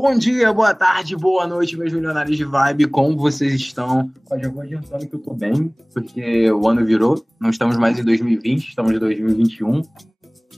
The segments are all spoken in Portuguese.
Bom dia, boa tarde, boa noite, meus milionários de vibe. Como vocês estão? Eu já vou adiantando que eu tô bem, porque o ano virou. Não estamos mais em 2020, estamos em 2021.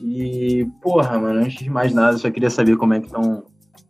E, porra, mano, antes de mais nada, só queria saber como é que estão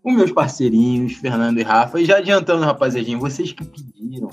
os meus parceirinhos, Fernando e Rafa. E já adiantando, rapaziadinho, vocês que pediram,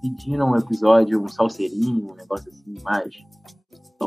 pediram um episódio, um salseirinho, um negócio assim, mais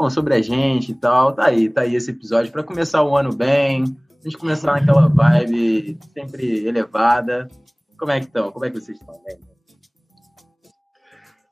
sobre a gente e tal. Tá aí, tá aí esse episódio para começar o ano bem, a gente começar naquela vibe sempre elevada. Como é que estão? Como é que vocês estão?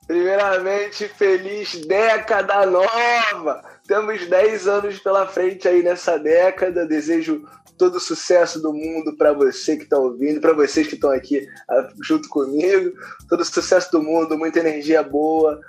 Primeiramente, feliz década nova! Temos 10 anos pela frente aí nessa década. Desejo todo o sucesso do mundo para você que está ouvindo, para vocês que estão aqui ah, junto comigo. Todo o sucesso do mundo, muita energia boa.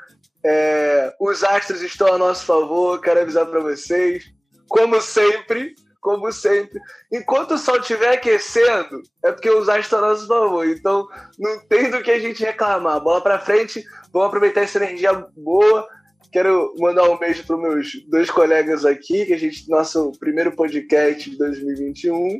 É, os astros estão a nosso favor, quero avisar para vocês. Como sempre, como sempre. Enquanto o sol estiver aquecendo, é porque os astros estão a nosso favor. Então, não tem do que a gente reclamar. Bola para frente, vamos aproveitar essa energia boa. Quero mandar um beijo para meus dois colegas aqui, que a gente nosso primeiro podcast de 2021.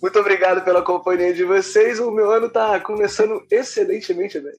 Muito obrigado pela companhia de vocês. O meu ano está começando excelentemente bem.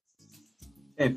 É,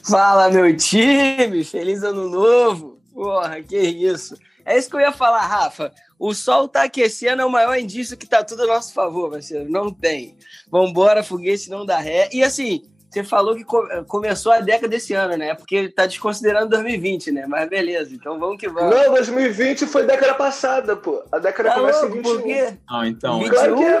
Fala, meu time! Feliz ano novo! Porra, que isso! É isso que eu ia falar, Rafa. O sol tá aquecendo, é o maior indício que tá tudo a nosso favor, parceiro. Não tem. Vambora, foguete não dá ré. E assim, você falou que começou a década desse ano, né? Porque tá desconsiderando 2020, né? Mas beleza, então vamos que vamos. Não, 2020 foi década passada, pô. A década tá começa louco, em 21. Por quê? Não, então. 21? Claro que é,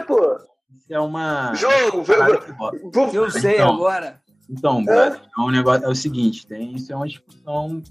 pô. Isso é uma. Jogo, Eu sei então, agora. Então, é? é um negócio, é o seguinte, tem, isso é uma discussão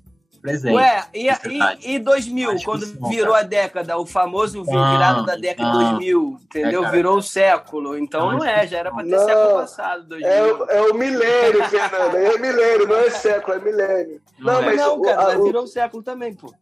presente. Ué, e, e, e 2000, quando virou a década, o famoso virado da década de 2000, entendeu? É, virou o século. Então não, não é, já era para ter não, século passado. 2000. É, o, é o milênio, Fernanda. É o milênio, não é século, é milênio. Não, não é. mas não, cara, a, mas virou o século também, pô.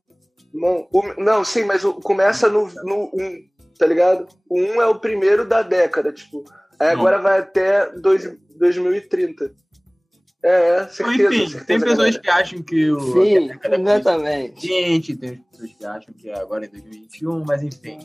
Não, o, não sim, mas o, começa no 1, no um, tá ligado? O 1 um é o primeiro da década, tipo. Aí agora vai até dois, 2030. É, é, certeza, Enfim, certeza, tem pessoas que acham que o. Sim, exatamente. Gente, tem pessoas que acham que agora é 2021, mas enfim.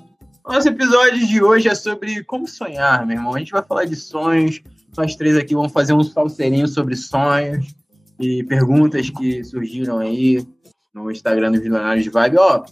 Nosso episódio de hoje é sobre como sonhar, meu irmão. A gente vai falar de sonhos. Nós três aqui vamos fazer um salseirinho sobre sonhos e perguntas que surgiram aí no Instagram do Milionários de Vibe. Ó,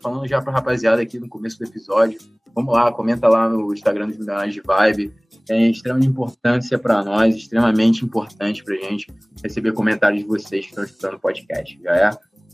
falando já pra rapaziada aqui no começo do episódio, vamos lá, comenta lá no Instagram dos Milionários de Vibe é extrema importância para nós, extremamente importante para gente receber comentários de vocês que estão escutando o podcast. Já é?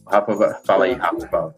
Rafa, fala aí, Rafa, fala.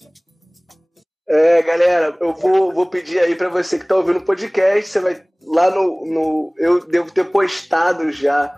É, galera, eu vou, vou pedir aí para você que está ouvindo o podcast, você vai lá no, no. Eu devo ter postado já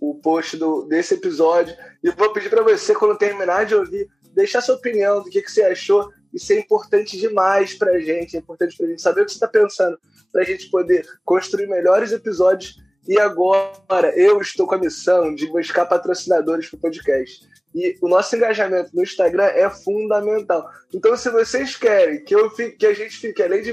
o post do, desse episódio. E vou pedir para você, quando terminar de ouvir, deixar sua opinião do que, que você achou. Isso é importante demais para a gente. É importante para a gente saber o que você está pensando para a gente poder construir melhores episódios. E agora eu estou com a missão de buscar patrocinadores para o podcast. E o nosso engajamento no Instagram é fundamental. Então, se vocês querem que, eu fique, que a gente fique, além de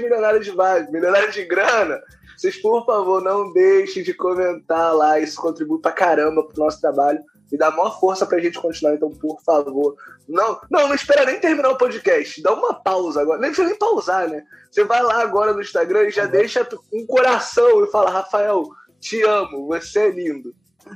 milionário de vaga, milionário de grana, vocês, por favor, não deixem de comentar lá. Isso contribui para caramba para o nosso trabalho e dá maior força para a gente continuar. Então, por favor, não, não, não espera nem terminar o podcast. Dá uma pausa agora. Nem precisa nem pausar, né? Você vai lá agora no Instagram e já uhum. deixa um coração e fala: Rafael, te amo, você é lindo.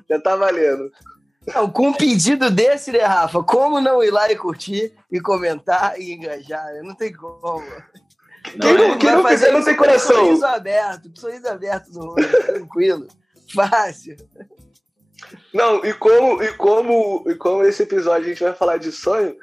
Já tá valendo. Não, com um pedido desse, né, Rafa? Como não ir lá e curtir e comentar e engajar? Não tem como. Quem não, não, quem não fizer não tem coração. Sorriso aberto, sorriso aberto no olho, tranquilo, fácil. Não, e como, e, como, e como esse episódio a gente vai falar de sonho,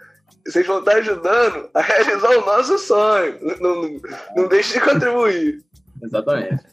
vocês vão estar ajudando a realizar o nosso sonho. Não, não, não deixe de contribuir. Exatamente.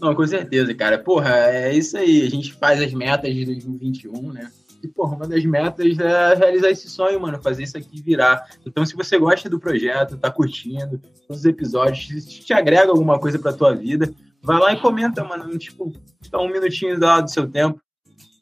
Não, com certeza, cara. Porra, é isso aí. A gente faz as metas de 2021, né? E, porra, uma das metas é realizar esse sonho, mano, fazer isso aqui virar. Então, se você gosta do projeto, tá curtindo todos os episódios, se te agrega alguma coisa pra tua vida, vai lá e comenta, mano. Tipo, dá um minutinho do seu tempo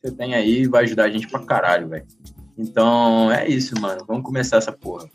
você tem aí, vai ajudar a gente pra caralho, velho. Então, é isso, mano. Vamos começar essa porra.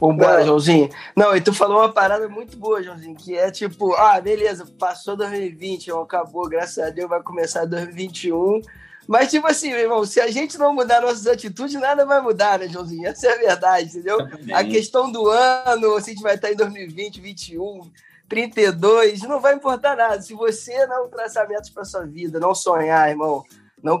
Vambora, Joãozinho. Não, e tu falou uma parada muito boa, Joãozinho, que é tipo, ah, beleza, passou 2020, acabou, graças a Deus vai começar 2021. Mas, tipo assim, meu irmão, se a gente não mudar nossas atitudes, nada vai mudar, né, Joãozinho? Essa é a verdade, entendeu? A questão do ano, se a gente vai estar em 2020, 2021, 32, não vai importar nada. Se você não traçar metas para sua vida, não sonhar, irmão, não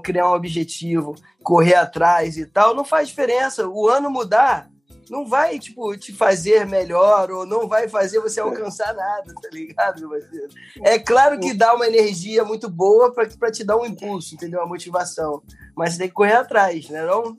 criar um objetivo, correr atrás e tal, não faz diferença. O ano mudar não vai, tipo, te fazer melhor ou não vai fazer você alcançar nada, tá ligado, meu parceiro? É claro que dá uma energia muito boa para te dar um impulso, entendeu? Uma motivação. Mas você tem que correr atrás, né? Não,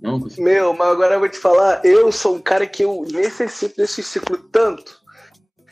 não Meu, mas agora eu vou te falar, eu sou um cara que eu necessito desse ciclo tanto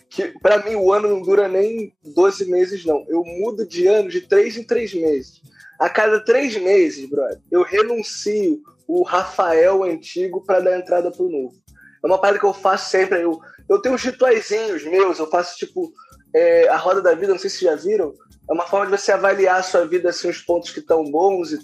que para mim o ano não dura nem 12 meses, não. Eu mudo de ano de três em três meses. A cada três meses, brother, eu renuncio o Rafael antigo para dar entrada pro novo. É uma parada que eu faço sempre. Eu, eu tenho uns rituaizinhos meus, eu faço tipo é, a roda da vida, não sei se já viram. É uma forma de você avaliar a sua vida, assim, os pontos que estão bons e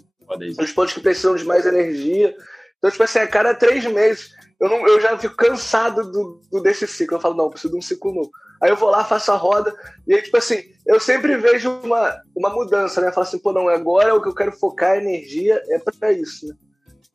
os pontos que precisam de mais energia. Então, tipo assim, a cada três meses, eu, não, eu já fico cansado do, do, desse ciclo. Eu falo, não, preciso de um ciclo novo. Aí eu vou lá, faço a roda, e aí, tipo assim, eu sempre vejo uma, uma mudança, né? Eu falo assim, pô, não, agora o que eu quero focar a energia é para isso, né?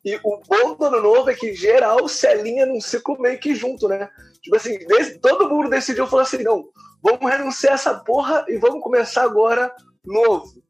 E o bom do ano novo é que geral se alinha num ciclo meio que junto, né? Tipo assim, todo mundo decidiu falar assim, não, vamos renunciar essa porra e vamos começar agora novo.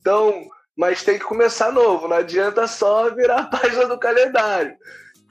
Então, mas tem que começar novo, não adianta só virar a página do calendário.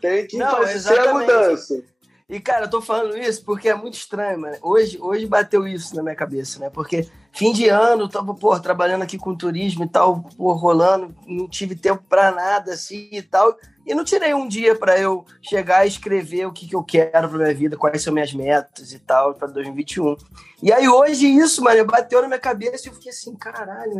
Tem que não, fazer exatamente. a mudança. E, cara, eu tô falando isso porque é muito estranho, mano. Hoje, hoje bateu isso na minha cabeça, né? Porque fim de ano, tava, pô, trabalhando aqui com turismo e tal, pô, rolando, não tive tempo para nada, assim e tal. E não tirei um dia para eu chegar e escrever o que, que eu quero pra minha vida, quais são minhas metas e tal, para 2021. E aí hoje isso, mano, bateu na minha cabeça e eu fiquei assim, caralho, meu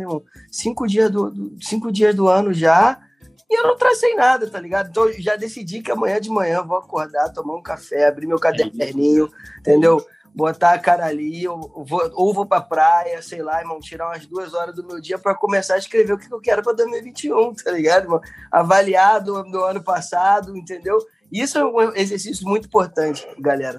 irmão, cinco dias do, do cinco dias do ano já e eu não tracei nada, tá ligado? Então já decidi que amanhã de manhã vou acordar, tomar um café, abrir meu caderninho, entendeu? Botar a cara ali, ou vou, ou vou pra praia, sei lá, irmão, tirar umas duas horas do meu dia para começar a escrever o que eu quero para 2021, tá ligado, irmão? Avaliar do, do ano passado, entendeu? Isso é um exercício muito importante, galera,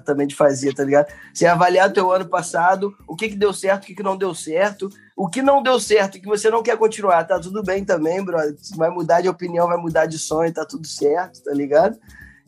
também de fazer, tá ligado? Você avaliar o teu ano passado, o que, que deu certo, o que, que não deu certo, o que não deu certo e que você não quer continuar, tá tudo bem também, brother. Vai mudar de opinião, vai mudar de sonho, tá tudo certo, tá ligado?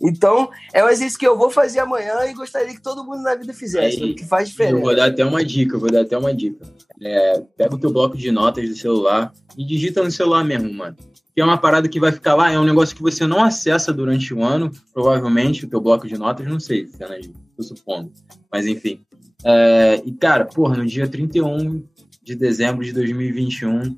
Então, é um exercício que eu vou fazer amanhã e gostaria que todo mundo na vida fizesse, Aí, que faz diferença. Eu vou dar até uma dica, eu vou dar até uma dica. É, pega o teu bloco de notas do celular e digita no celular mesmo, mano. Que é uma parada que vai ficar lá, é um negócio que você não acessa durante o ano, provavelmente, o teu bloco de notas, não sei, né, tô supondo. Mas enfim. É, e, cara, porra, no dia 31 de dezembro de 2021,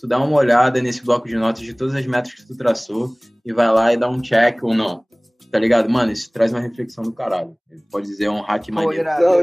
tu dá uma olhada nesse bloco de notas de todas as metas que tu traçou e vai lá e dá um check ou não. Tá ligado? Mano, isso traz uma reflexão do caralho. Pode dizer, é um hack maneiro. Não,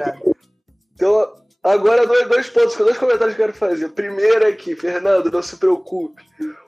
então, agora dois, dois pontos, dois comentários que eu quero fazer. Primeiro aqui, Fernando, não se preocupe.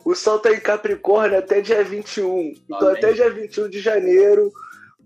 O sol tá em Capricórnio até dia 21. Então, até dia 21 de janeiro,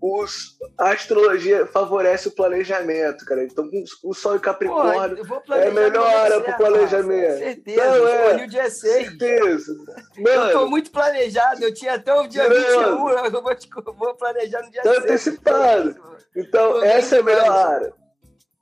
os, a astrologia favorece o planejamento, cara. Então, o Sol e Capricórnio Pô, é melhor hora para o planejamento. certeza, então, é, o dia 6. Certeza. Mano, eu tô muito planejado, eu tinha até o dia mano, 21, eu vou, te, vou planejar no dia tá 6. antecipado. Então, essa é a melhor hora.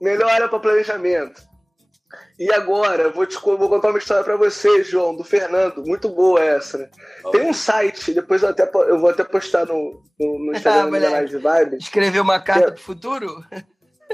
Melhor hora para planejamento. E agora, vou, te, vou contar uma história para você, João, do Fernando. Muito boa essa, né? Tem um site, depois eu, até, eu vou até postar no, no, no Instagram ah, da Live Vibe. Escrever uma carta é, pro futuro?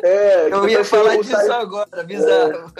É, eu ia falar disso site, agora, bizarro.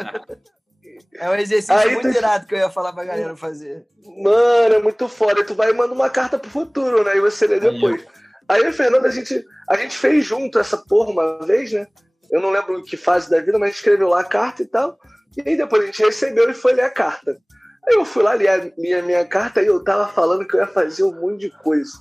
É. é um exercício Aí muito tu... irado que eu ia falar pra galera fazer. Mano, é muito foda. Tu vai e manda uma carta pro futuro, né? E você lê depois. Aí, Aí Fernando, a gente, a gente fez junto essa porra uma vez, né? Eu não lembro que fase da vida, mas escreveu lá a carta e tal. E aí depois a gente recebeu e foi ler a carta. Aí eu fui lá, li a, li a minha carta e eu tava falando que eu ia fazer um monte de coisa.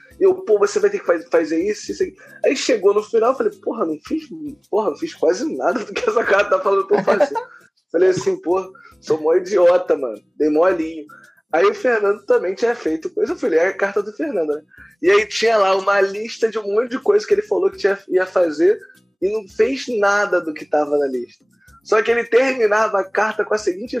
E eu, pô, você vai ter que fazer isso, isso. Aí chegou no final, eu falei, porra, não fiz, porra, não fiz quase nada do que essa carta tá falando pra eu fazer. falei assim, porra, sou mó idiota, mano. Dei mó alinho. Aí o Fernando também tinha feito coisa, eu fui ler a carta do Fernando, né? E aí tinha lá uma lista de um monte de coisa que ele falou que tinha, ia fazer e não fez nada do que tava na lista. Só que ele terminava a carta com a seguinte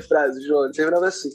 frase, João, ele terminava assim: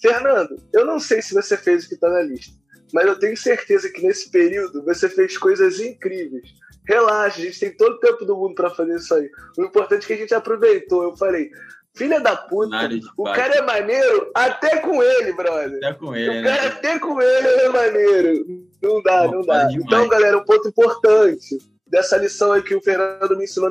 Fernando, eu não sei se você fez o que está na lista, mas eu tenho certeza que nesse período você fez coisas incríveis. Relaxa, a gente tem todo o tempo do mundo para fazer isso aí. O importante é que a gente aproveitou. Eu falei, filha da puta, o cara é maneiro até com ele, brother. Até com ele. O cara né? até com ele é maneiro. Não dá, não, não dá. Então, galera, um ponto importante dessa lição aí que o Fernando me ensinou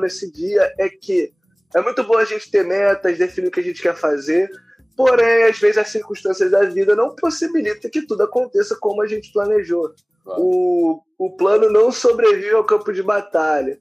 nesse dia é que É muito bom a gente ter metas, definir o que a gente quer fazer, porém, às vezes as circunstâncias da vida não possibilitam que tudo aconteça como a gente planejou. Claro. O, o plano não sobrevive ao campo de batalha.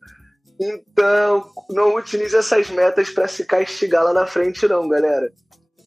Então, não utilize essas metas para se castigar lá na frente, não, galera.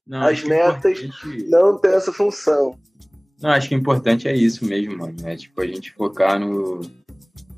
Não, As metas importante... não têm essa função. Não, acho que o importante é isso mesmo, mano. É tipo a gente focar no.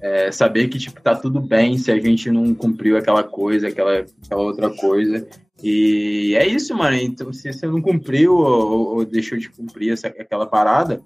É, saber que tipo, tá tudo bem se a gente não cumpriu aquela coisa, aquela, aquela outra coisa. E é isso, mano. Então, se você não cumpriu ou, ou deixou de cumprir essa, aquela parada,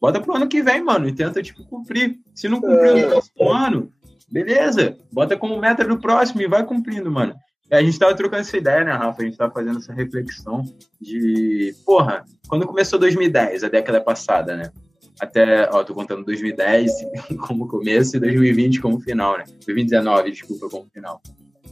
bota pro ano que vem, mano, e tenta, tipo, cumprir. Se não cumpriu é. no próximo ano, beleza, bota como meta do próximo e vai cumprindo, mano. A gente tava trocando essa ideia, né, Rafa? A gente tava fazendo essa reflexão de, porra, quando começou 2010, a década passada, né? Até, ó, tô contando 2010 como começo e 2020 como final, né? 2019, desculpa, como final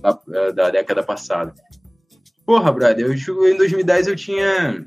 da, da década passada. Porra, brother, eu, em 2010 eu tinha.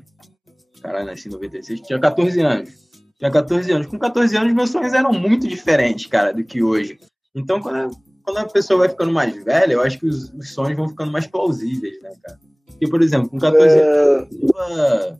Caralho, nasci em 96, tinha 14 anos. Tinha 14 anos. Com 14 anos, meus sonhos eram muito diferentes, cara, do que hoje. Então, quando quando a pessoa vai ficando mais velha, eu acho que os, os sonhos vão ficando mais plausíveis, né, cara? Porque, por exemplo, com 14 é... anos, eu,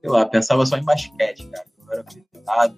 sei lá, pensava só em basquete, cara. Eu era apresentado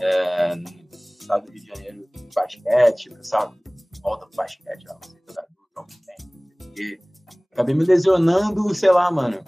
é, no estado do Rio de Janeiro de basquete, pensava, volta pro basquete, ó, você jogador, joga bem, Acabei me lesionando, sei lá, mano.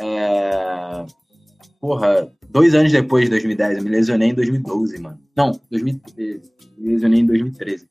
É... Porra, dois anos depois de 2010, eu me lesionei em 2012, mano. Não, 2013. Me lesionei em 2013.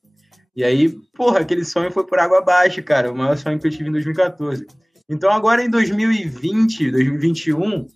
E aí, porra, aquele sonho foi por água abaixo, cara. O maior sonho que eu tive em 2014. Então, agora em 2020, 2021,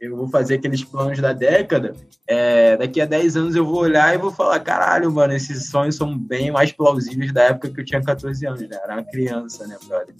eu vou fazer aqueles planos da década. É, daqui a 10 anos eu vou olhar e vou falar: caralho, mano, esses sonhos são bem mais plausíveis da época que eu tinha 14 anos, né? Era uma criança, né, brother?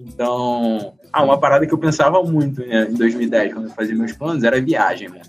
Então, ah, uma parada que eu pensava muito né, em 2010, quando eu fazia meus planos, era viagem, mano.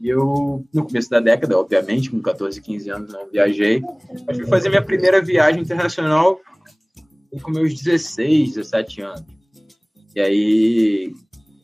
E eu, no começo da década, obviamente, com 14, 15 anos, não viajei. Mas fui fazer minha primeira viagem internacional com meus 16, 17 anos. E aí,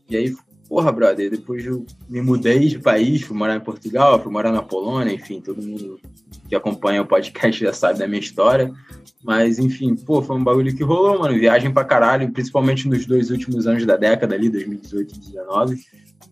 e aí, porra, brother, depois eu me mudei de país, fui morar em Portugal, fui morar na Polônia, enfim, todo mundo que acompanha o podcast já sabe da minha história. Mas, enfim, pô, foi um bagulho que rolou, mano. Viagem pra caralho, principalmente nos dois últimos anos da década ali, 2018 e 2019.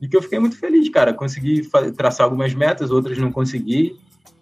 E que eu fiquei muito feliz, cara. Consegui traçar algumas metas, outras não consegui,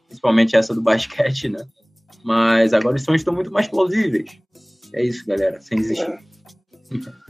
principalmente essa do basquete, né? Mas agora os sonhos estão muito mais plausíveis. É isso, galera, sem desistir. É.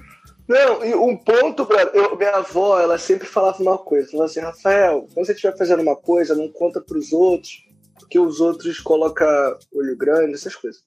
Não, e um ponto, pra, eu, minha avó, ela sempre falava uma coisa, falava assim, Rafael, quando você estiver fazendo uma coisa, não conta para os outros, porque os outros colocam olho grande, essas coisas.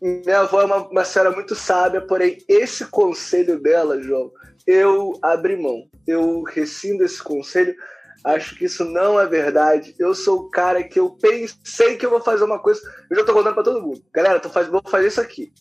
Minha avó é uma, uma senhora muito sábia, porém, esse conselho dela, João, eu abri mão. Eu rescindo esse conselho. Acho que isso não é verdade. Eu sou o cara que eu pensei que eu vou fazer uma coisa. Eu já tô contando para todo mundo. Galera, tô faz... vou fazer isso aqui.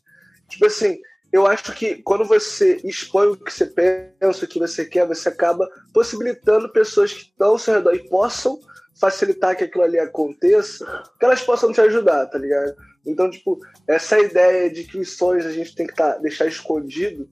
Tipo assim, eu acho que quando você expõe o que você pensa, o que você quer, você acaba possibilitando pessoas que estão ao seu redor e possam facilitar que aquilo ali aconteça, que elas possam te ajudar, tá ligado? Então, tipo, essa ideia de que os sonhos a gente tem que tá, deixar escondido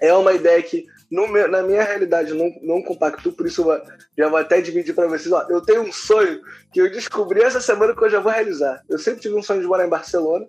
é uma ideia que no na minha realidade não, não compacto, por isso eu já vou até dividir para vocês. Ó, eu tenho um sonho que eu descobri essa semana que eu já vou realizar. Eu sempre tive um sonho de morar em Barcelona.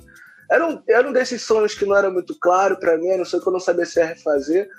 Era um, era um desses sonhos que não era muito claro para mim, era um sonho que eu não sabia se ia refazer,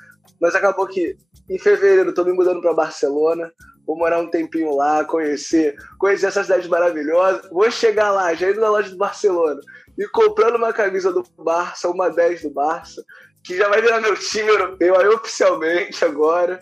mas acabou que em fevereiro tô me mudando para Barcelona, vou morar um tempinho lá, conhecer, conhecer essa cidade maravilhosa. Vou chegar lá, já indo na loja do Barcelona e comprando uma camisa do Barça, uma 10 do Barça, que já vai virar meu time europeu aí oficialmente agora.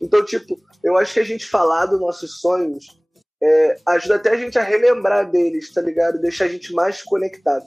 Então, tipo, eu acho que a gente falar dos nossos sonhos é, ajuda até a gente a relembrar deles, tá ligado? Deixa a gente mais conectado.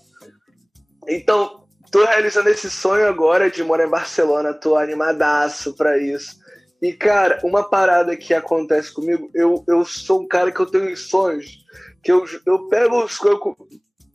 Então, tô realizando esse sonho agora de morar em Barcelona, tô animadaço pra isso. E, cara, uma parada que acontece comigo, eu, eu sou um cara que eu tenho sonhos, que eu, eu pego os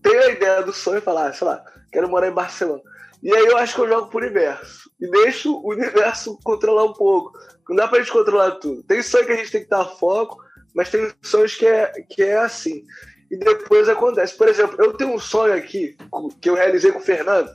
tenho a ideia do sonho e falo, ah, sei lá, quero morar em Barcelona. E aí eu acho que eu jogo pro universo. E deixo o universo controlar um pouco. Não dá pra gente controlar tudo. Tem sonho que a gente tem que dar foco, mas tem sonhos que é, que é assim. E depois acontece. Por exemplo, eu tenho um sonho aqui que eu realizei com o Fernando,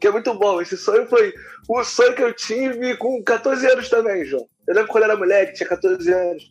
que é muito bom. Esse sonho foi o sonho que eu tive com 14 anos também, João. Eu lembro quando eu era moleque, tinha 14 anos.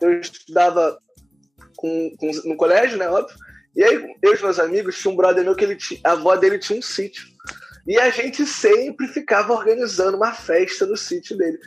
Eu estudava com, com, no colégio, né? Óbvio. E aí, eu e meus amigos, tinha um brother meu que ele tinha, a avó dele tinha um sítio. E a gente sempre ficava organizando uma festa no sítio dele.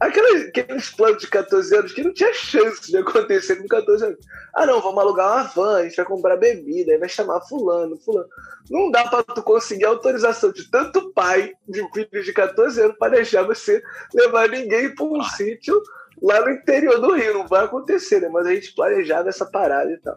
Aqueles, aqueles planos de 14 anos que não tinha chance de acontecer com 14 anos. Ah, não, vamos alugar uma van, a gente vai comprar bebida, aí vai chamar fulano, fulano. Não dá para tu conseguir autorização de tanto pai de filhos de 14 anos para deixar você levar ninguém para um ah. sítio lá no interior do Rio. Não vai acontecer, né? Mas a gente planejava essa parada e tal.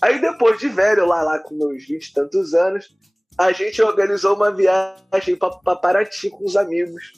Aí depois de velho, lá, lá com meus 20 e tantos anos, a gente organizou uma viagem para Paraty com os amigos.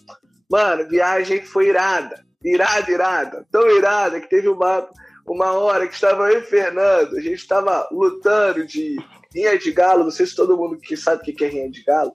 Mano, viagem foi irada. Irada, irada. Tão irada que teve uma, uma hora que estava eu e Fernando, a gente estava lutando de rinha de galo. Não sei se todo mundo que sabe o que é rinha de galo.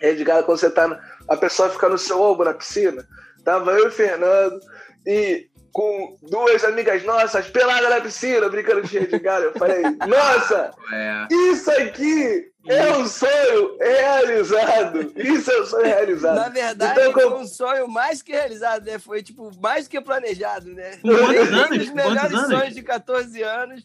Rinha de galo é quando você tá. A pessoa fica no seu ombro na piscina. Tava eu e Fernando e com duas amigas nossas peladas na piscina, brincando de rinha de galo. Eu falei, nossa, é. isso aqui é um sonho realizado. Isso é um sonho realizado. Na verdade, então, foi um sonho mais que realizado, né? Foi, tipo, mais que planejado, né? Quantos anos? Os melhores anos? sonhos de 14 anos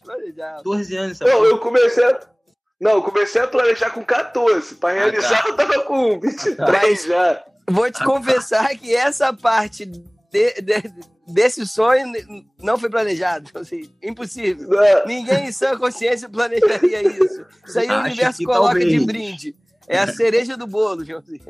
planejados. 14 anos. Não, eu comecei a... Não, eu comecei a planejar com 14. Para realizar, ah, tá. eu tava com 23 ah, tá. já. Vou te confessar que essa parte de, de, desse sonho não foi planejado. Assim, impossível. É. Ninguém em sã consciência planejaria isso. Isso aí o universo coloca talvez. de brinde. É a cereja do bolo, Joãozinho.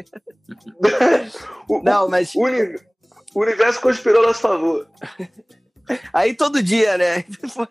não, mas. O, universo conspirou a nosso favor. Aí todo dia, né?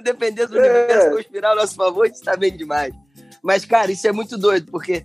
Dependendo do é. universo conspirar a nosso favor, a gente tá bem demais. Mas, cara, isso é muito doido, porque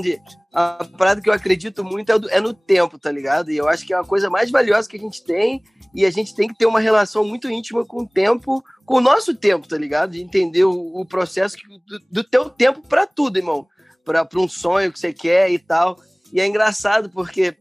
de. A parada que eu acredito muito é, do, é, no tempo, tá ligado? E eu acho que é uma coisa mais valiosa que a gente tem. E a gente tem que ter uma relação muito íntima com o tempo, com o nosso tempo, tá ligado? De entender o, o processo do, do, teu tempo para tudo, irmão. Para um sonho que você quer e tal. E é engraçado porque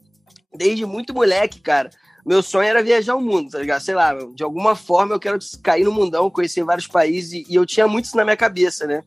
desde muito moleque, cara, meu sonho era viajar o mundo, tá ligado? Sei lá, de alguma forma eu quero cair no mundão, conhecer vários países. E eu tinha muito isso na minha cabeça, né?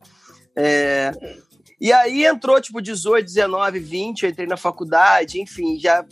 É, e aí entrou, tipo, 18, 19, 20, eu entrei na faculdade, enfim, já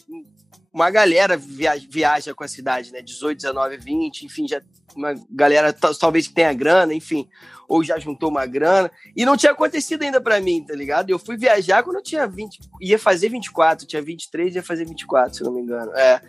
uma galera viaja, viaja com a cidade, né? 18, 19, 20, enfim, já uma galera talvez que tenha grana, enfim, ou já juntou uma grana. E não tinha acontecido ainda para mim, tá ligado? Eu fui viajar quando eu tinha 20, ia fazer 24, tinha 23, ia fazer 24, se não me engano. É.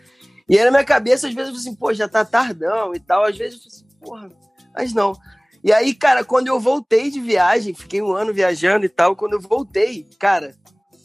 E aí na minha cabeça, às vezes, eu falei assim, pô, já tá tardão e tal. Às vezes eu falei assim, porra, mas não. E aí, cara, quando eu voltei de viagem, fiquei um ano viajando e tal, quando eu voltei, cara,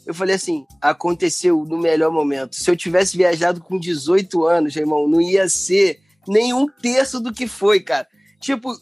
eu falei assim, aconteceu no melhor momento. Se eu tivesse viajado com 18 anos, irmão, não ia ser nem um terço do que foi, cara. Tipo,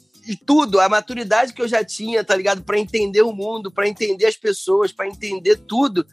tudo, a maturidade que eu já tinha, tá ligado? Para entender o mundo, para entender as pessoas, para entender tudo.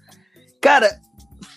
Cara,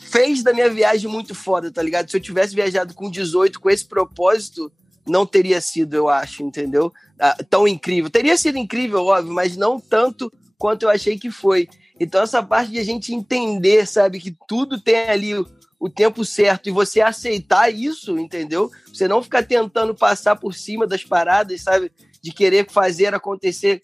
fez da minha viagem muito foda, tá ligado? Se eu tivesse viajado com 18 com esse propósito, não teria sido, eu acho, entendeu? Ah, tão incrível. Teria sido incrível, óbvio, mas não tanto quanto eu achei que foi. Então, essa parte de a gente entender, sabe, que tudo tem ali o, o tempo certo e você aceitar isso, entendeu? Você não ficar tentando passar por cima das paradas, sabe? De querer fazer acontecer.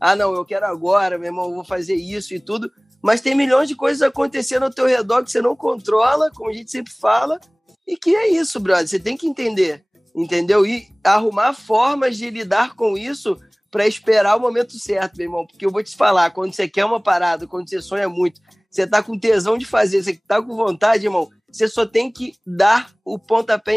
Ah, não, eu quero agora, meu irmão, eu vou fazer isso e tudo. Mas tem milhões de coisas acontecendo ao teu redor que você não controla, como a gente sempre fala, e que é isso, brother. Você tem que entender entendeu? E arrumar formas de lidar com isso para esperar o momento certo, meu irmão. Porque eu vou te falar, quando você quer uma parada, quando você sonha muito, você tá com tesão de fazer, você tá com vontade, irmão, você só tem que dar o pontapé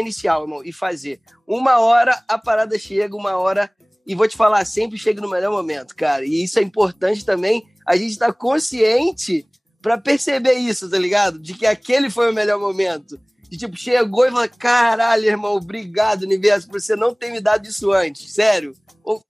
inicial, irmão, e fazer. Uma hora a parada chega, uma hora. E vou te falar, sempre chega no melhor momento, cara. E isso é importante também, a gente tá consciente para perceber isso, tá ligado? De que aquele foi o melhor momento de tipo, chegou e falou: caralho, irmão, obrigado, universo, por você não ter me dado isso antes. Sério.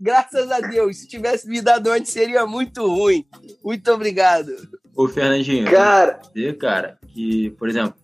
graças a Deus, se tivesse me dado antes, seria muito ruim. Muito obrigado. Ô, Fernandinho, cara, dizer, cara, que, por exemplo,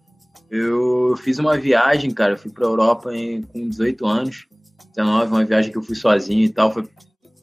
eu fiz uma viagem, cara, eu fui pra Europa em, com 18 anos, 19, uma viagem que eu fui sozinho e tal. Foi,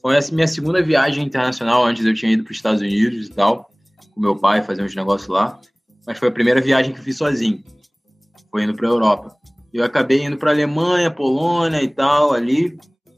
foi essa minha segunda viagem internacional, antes eu tinha ido para os Estados Unidos e tal, com meu pai, fazer uns negócios lá. Mas foi a primeira viagem que eu fiz sozinho foi indo para a Europa. Eu acabei indo para Alemanha, Polônia e tal ali,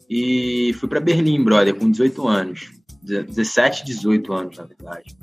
e fui para Berlim, brother, com 18 anos. 17, 18 anos, na verdade.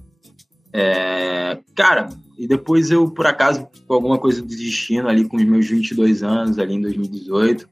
É, cara, e depois eu, por acaso, por alguma coisa do destino ali, com os meus 22 anos, ali em 2018,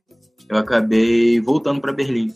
eu acabei voltando para Berlim.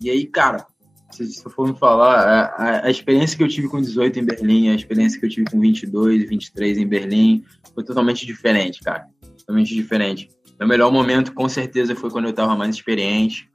E aí, cara, se, se for falar, a, a, experiência que eu tive com 18 em Berlim, a experiência que eu tive com 22, 23 em Berlim, foi totalmente diferente, cara. Totalmente diferente. Meu melhor momento, com certeza, foi quando eu tava mais experiente.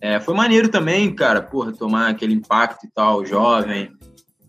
É, foi maneiro também, cara, porra, tomar aquele impacto e tal, jovem,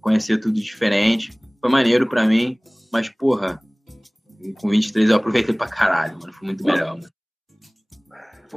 conhecer tudo diferente. Foi maneiro para mim, mas, porra, com 23 eu aproveitei pra caralho, mano. Foi muito melhor, mano.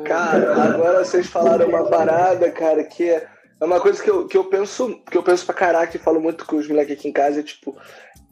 Cara, agora vocês falaram uma parada, cara, que é, é uma coisa que eu, que eu penso, que eu penso pra caraca e falo muito com os moleques aqui em casa, é tipo,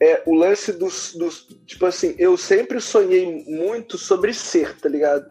é o lance dos, dos. Tipo assim, eu sempre sonhei muito sobre ser, tá ligado?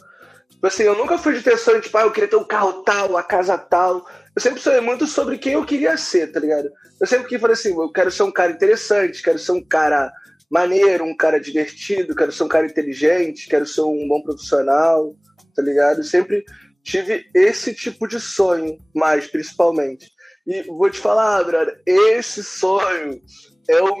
Tipo assim, eu nunca fui de ter sonho, tipo, ah, eu queria ter um carro tal, a casa tal. Eu sempre sonhei muito sobre quem eu queria ser, tá ligado? Eu sempre que falei assim, eu quero ser um cara interessante, quero ser um cara maneiro, um cara divertido, quero ser um cara inteligente, quero ser um bom profissional, tá ligado? Eu sempre tive esse tipo de sonho, mais principalmente. E vou te falar, brother, esse sonho é o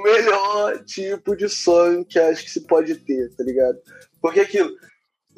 melhor tipo de sonho que acho que se pode ter, tá ligado? Porque aquilo,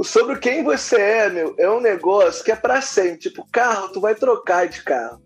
sobre quem você é, meu, é um negócio que é para sempre. Tipo, carro, tu vai trocar de carro.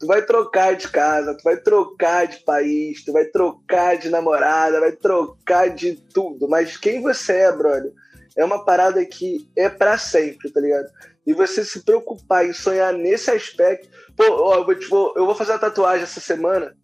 Tu vai trocar de casa, tu vai trocar de país, tu vai trocar de namorada, vai trocar de tudo. Mas quem você é, brother, é uma parada que é para sempre, tá ligado? E você se preocupar em sonhar nesse aspecto. Pô, ó, eu, vou, tipo, eu vou fazer uma tatuagem essa semana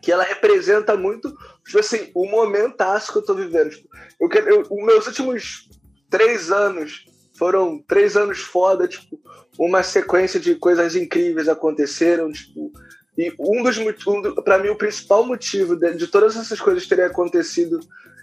que ela representa muito, tipo assim, o momentaço que eu tô vivendo. Tipo, eu, eu, os meus últimos três anos foram três anos foda, tipo, uma sequência de coisas incríveis aconteceram, tipo, e um dos um, para mim o principal motivo de, de, todas essas coisas terem acontecido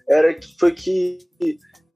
era que foi que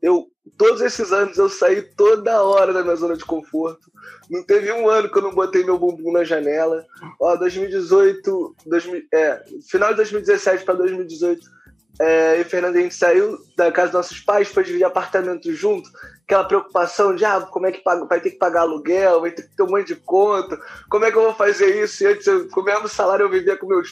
eu todos esses anos eu saí toda hora da minha zona de conforto. Não teve um ano que eu não botei meu bumbum na janela. Ó, 2018, 2000, é, final de 2017 para 2018 é, e o Fernando, a gente saiu da casa dos nossos pais, foi dividir apartamento junto, aquela preocupação de ah, como é que paga, vai ter que pagar aluguel, vai ter que ter um monte de conta, como é que eu vou fazer isso? E antes, eu, com o mesmo salário, eu vivia com meus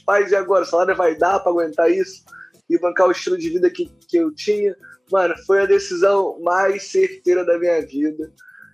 pais, e agora o salário vai dar para aguentar isso e bancar o estilo de vida que, que eu tinha. Mano, foi a decisão mais certeira da minha vida.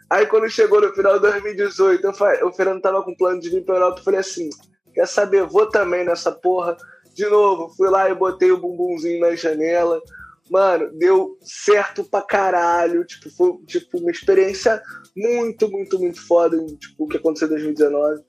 Aí quando chegou no final de 2018, eu falei, o Fernando tava com plano de vir pra Europa, eu falei assim, quer saber, vou também nessa porra de novo, fui lá e botei o bumbumzinho na janela. Mano, deu certo pra caralho. Tipo, foi tipo, uma experiência muito, muito, muito foda. Tipo, o que aconteceu em 2019.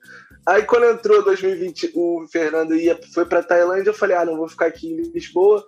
Aí quando entrou 2020, o Fernando ia, foi pra Tailândia, eu falei, ah, não vou ficar aqui em Lisboa.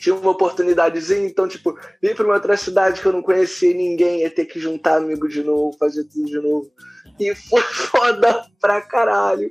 Tinha uma oportunidadezinha, então, tipo, vim pra uma outra cidade que eu não conhecia ninguém, ia ter que juntar amigo de novo, fazer tudo de novo. E foi foda pra caralho.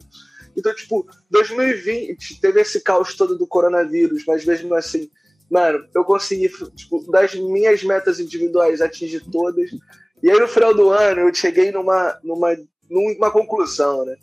Então, tipo, 2020 teve esse caos todo do coronavírus, mas mesmo assim, mano, eu consegui, tipo, das minhas metas individuais, atingir todas. E aí no final do ano eu cheguei numa, numa, numa conclusão, né?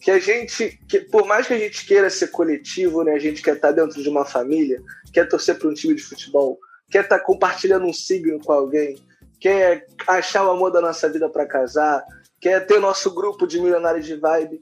Que a gente, que, por mais que a gente queira ser coletivo, né? A gente quer estar dentro de uma família, quer torcer para um time de futebol, quer estar compartilhando um signo com alguém, quer achar o amor da nossa vida para casar, quer ter nosso grupo de milionários de vibe.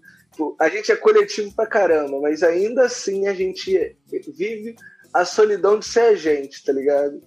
A gente é coletivo pra caramba, mas ainda assim a gente vive a solidão de ser a gente, tá ligado?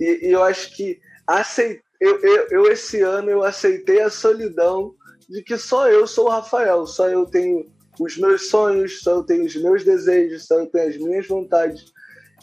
E, e eu acho que aceit... eu, eu, eu, esse ano eu aceitei a solidão de que só eu sou o Rafael, só eu tenho os meus sonhos, só eu tenho os meus desejos, só eu tenho as minhas vontades.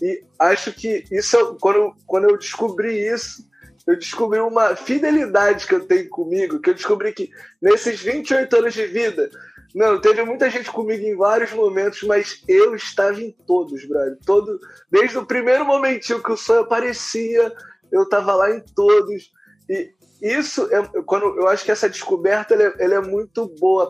E acho que isso, quando, quando eu descobri isso, eu descobri uma fidelidade que eu tenho comigo, que eu descobri que nesses 28 anos de vida, não, teve muita gente comigo em vários momentos, mas eu estava em todos, brother. Todo, desde o primeiro momentinho que o sonho aparecia, eu estava lá em todos. E isso é quando eu acho que essa descoberta ela é, ela é muito boa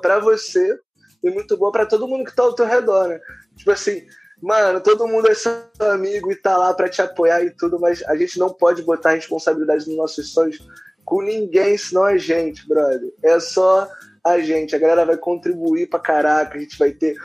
para você e muito boa para todo mundo que está ao teu redor, né? Tipo assim, mano, todo mundo é seu amigo e tá lá para te apoiar e tudo, mas a gente não pode botar responsabilidade nos nossos sonhos com ninguém senão a gente, brother. É só a gente, a galera vai contribuir pra caraca, a gente vai ter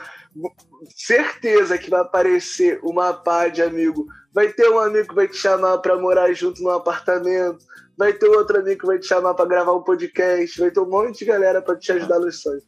certeza que vai aparecer uma pá de amigo. Vai ter um amigo que vai te chamar para morar junto num apartamento, vai ter outro amigo que vai te chamar para gravar um podcast, vai ter um monte de galera para te ajudar nos sonhos.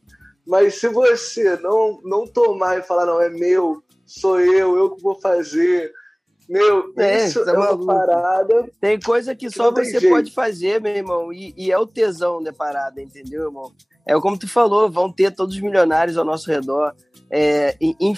Mas se você não, não tomar e falar, não, é meu, sou eu, eu que vou fazer, Meu, é, isso tá é uma parada. Tem coisa que, que só você jeito. pode fazer, meu irmão. E, e, é o tesão da parada, entendeu, irmão? É como tu falou, vão ter todos os milionários ao nosso redor. É, em,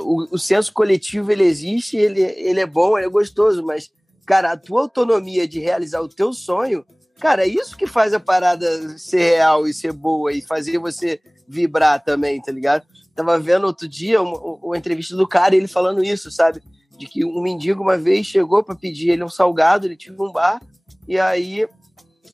o, o, senso coletivo ele existe, ele, ele é bom, ele é gostoso, mas, cara, a tua autonomia de realizar o teu sonho, cara, é isso que faz a parada ser real e ser boa e fazer você vibrar também, tá ligado? Tava vendo outro dia uma, uma entrevista do cara ele falando isso, sabe? De que um mendigo uma vez chegou para pedir ele um salgado, ele tinha um bar, e aí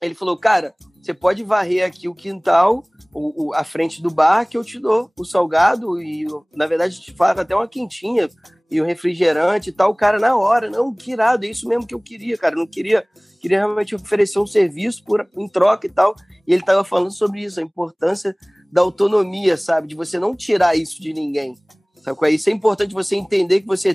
ele falou, cara, você pode varrer aqui o quintal o, o, a frente do bar que eu te dou o salgado e, na verdade, te faz até uma quentinha e o refrigerante e tal. O cara, na hora, não, que irado, é isso mesmo que eu queria, cara. Não queria, queria realmente oferecer um serviço por, em troca e tal. E ele tava falando sobre isso, a importância da autonomia, sabe? De você não tirar isso de ninguém. Sabe? Isso é importante você entender que você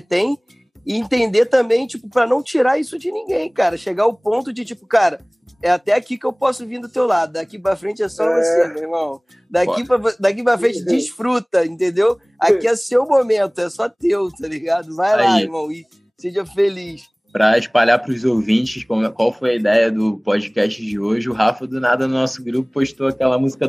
tem e entender também, tipo, para não tirar isso de ninguém, cara. Chegar ao ponto de, tipo, cara, é até aqui que eu posso vir do teu lado. Daqui para frente é só é... você, meu irmão. Daqui para daqui pra frente, desfruta, entendeu? Aqui é seu momento, é só teu, tá ligado? Vai Aí. lá, irmão, e seja feliz. Para espalhar para os ouvintes qual foi a ideia do podcast de hoje, o Rafa, do nada, no nosso grupo, postou aquela música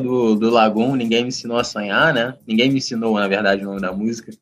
do, do Lagoon, Ninguém Me Ensinou a Sonhar, né? Ninguém me ensinou, na verdade, o nome da música.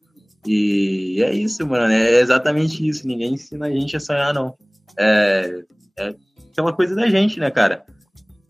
E é isso, mano. É exatamente isso. Ninguém ensina a gente a sonhar, não. É, é aquela coisa da gente, né, cara?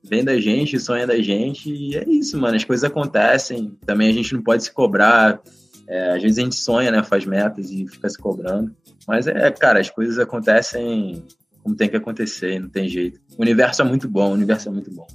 Vem da gente, sonha da gente, e é isso, mano. As coisas acontecem. Também a gente não pode se cobrar. É, às vezes a gente sonha, né? Faz metas e fica se cobrando. Mas é, cara, as coisas acontecem como tem que acontecer, não tem jeito. O universo é muito bom, o universo é muito bom.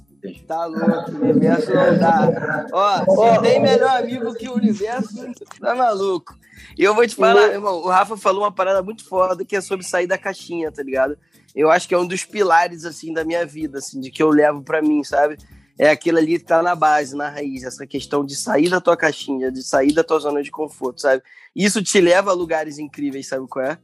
Tá louco, o universo não dá. Ó, se tem melhor amigo que o universo, tá maluco. E eu vou te falar, irmão, o Rafa falou uma parada muito foda que é sobre sair da caixinha, tá ligado? Eu acho que é um dos pilares, assim, da minha vida, assim, de que eu levo para mim, sabe? É aquilo ali que tá na base, na raiz, essa questão de sair da tua caixinha, de sair da tua zona de conforto, sabe? Isso te leva a lugares incríveis, sabe qual é?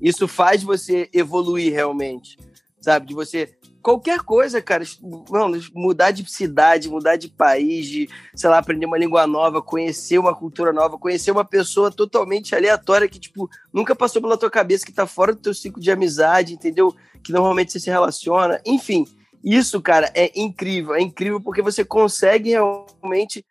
Isso faz você evoluir realmente, sabe? De você qualquer coisa, cara, mano, mudar de cidade, mudar de país, de, sei lá, aprender uma língua nova, conhecer uma cultura nova, conhecer uma pessoa totalmente aleatória que, tipo, nunca passou pela tua cabeça, que tá fora do teu ciclo de amizade, entendeu? Que normalmente você se relaciona. Enfim, isso, cara, é incrível. É incrível porque você consegue realmente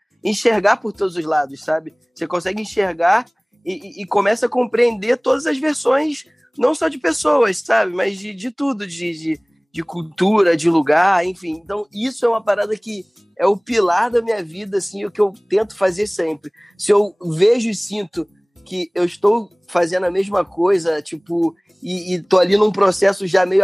enxergar por todos os lados, sabe? Você consegue enxergar e, e, e começa a compreender todas as versões, não só de pessoas, sabe? Mas de, de tudo, de, de de cultura, de lugar, enfim. Então, isso é uma parada que é o pilar da minha vida, assim, o que eu tento fazer sempre. Se eu vejo e sinto que eu estou fazendo a mesma coisa, tipo, e, e tô ali num processo já meio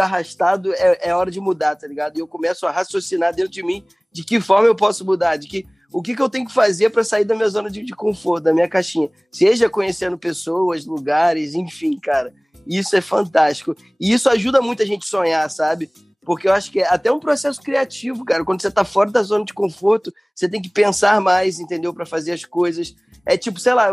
arrastado, é, é hora de mudar, tá ligado? E eu começo a raciocinar dentro de mim de que forma eu posso mudar, de que o que, que eu tenho que fazer para sair da minha zona de, de conforto, da minha caixinha. Seja conhecendo pessoas, lugares, enfim, cara. Isso é fantástico. E isso ajuda muito a gente sonhar, sabe? Porque eu acho que é até um processo criativo, cara. Quando você tá fora da zona de conforto, você tem que pensar mais, entendeu? para fazer as coisas. É tipo, sei lá,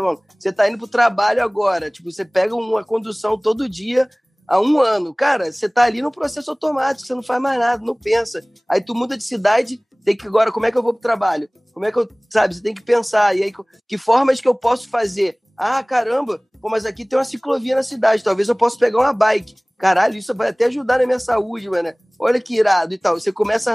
mano, você tá indo pro trabalho agora. Tipo, você pega uma condução todo dia há um ano. Cara, você tá ali no processo automático, você não faz mais nada, não pensa. Aí tu muda de cidade, tem que agora, como é que eu vou pro trabalho? Como é que eu, sabe, você tem que pensar. E aí, que formas que eu posso fazer? Ah, caramba, pô, mas aqui tem uma ciclovia na cidade, talvez eu possa pegar uma bike. Caralho, isso vai até ajudar na minha saúde, mano. Olha que irado e tal. Você começa a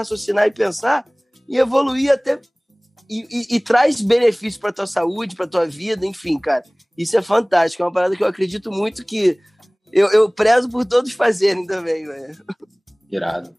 raciocinar e pensar e evoluir até. E, e, e traz benefícios para tua saúde, para tua vida, enfim, cara. Isso é fantástico. É uma parada que eu acredito muito que eu, eu prezo por todos fazerem também, velho. Irado.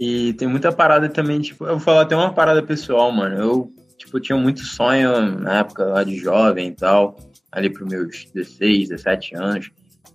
E tem muita parada também, tipo, eu vou falar até uma parada pessoal, mano. Eu, tipo, tinha muito sonho na época lá de jovem e tal, ali pros meus 16, 17 anos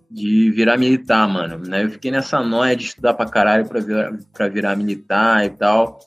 de virar militar, mano. Né? Eu fiquei nessa noia de estudar pra caralho pra virar, pra virar militar e tal.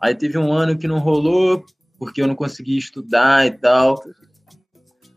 Aí teve um ano que não rolou, porque eu não consegui estudar e tal.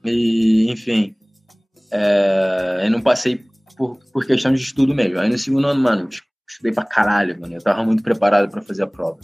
E, enfim, é, eu não passei por, por questão de estudo mesmo. Aí no segundo ano, mano, estudei pra caralho, mano. Eu tava muito preparado para fazer a prova.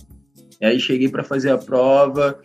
E aí cheguei para fazer a prova.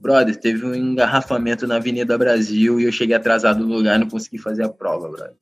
Brother, teve um engarrafamento na Avenida Brasil e eu cheguei atrasado no lugar e não consegui fazer a prova, brother.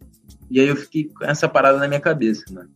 E aí eu fiquei com essa parada na minha cabeça, mano.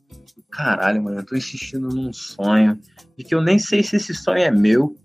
Caralho, mano, eu tô insistindo num sonho de que eu nem sei se esse sonho é meu.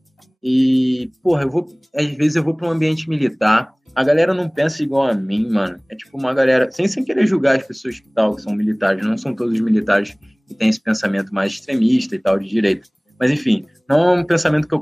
E, porra, eu vou. Às vezes eu vou para um ambiente militar, a galera não pensa igual a mim, mano. É tipo uma galera, sem, sem querer julgar as pessoas que tal, que são militares, não são todos os militares que têm esse pensamento mais extremista e tal, de direita. Mas enfim, não é um pensamento que eu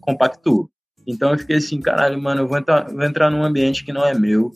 compactuo. Então eu fiquei assim, caralho, mano, eu vou entrar, vou entrar num ambiente que não é meu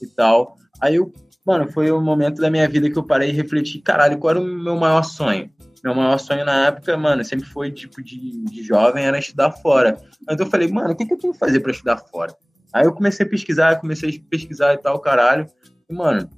e tal. Aí eu, mano, foi o momento da minha vida que eu parei e refleti, caralho, qual era o meu maior sonho? Meu maior sonho na época, mano, sempre foi, tipo, de, de jovem, era estudar fora. Então eu falei, mano, o que, que eu tenho que fazer para estudar fora? Aí eu comecei a pesquisar, comecei a pesquisar e tal, caralho. E, mano,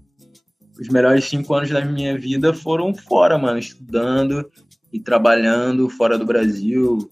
os melhores cinco anos da minha vida foram fora, mano, estudando e trabalhando fora do Brasil.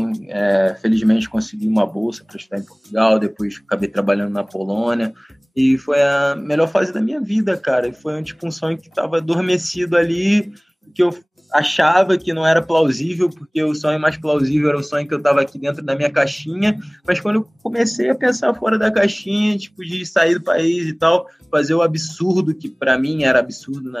É, felizmente consegui uma bolsa para estudar em Portugal, depois acabei trabalhando na Polônia. E foi a melhor fase da minha vida, cara. E foi tipo, um sonho que estava adormecido ali, que eu achava que não era plausível, porque o sonho mais plausível era o sonho que eu estava aqui dentro da minha caixinha, mas quando eu comecei a pensar fora da caixinha, tipo, de sair do país e tal, fazer o absurdo, que para mim era absurdo na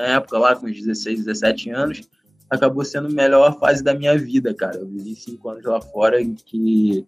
época, lá com os 16, 17 anos, acabou sendo a melhor fase da minha vida, cara. Eu vivi cinco anos lá fora que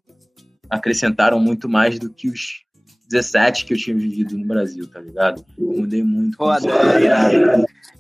acrescentaram muito mais do que os 17 que eu tinha vivido no Brasil, tá ligado? Eu mudei muito. Foda.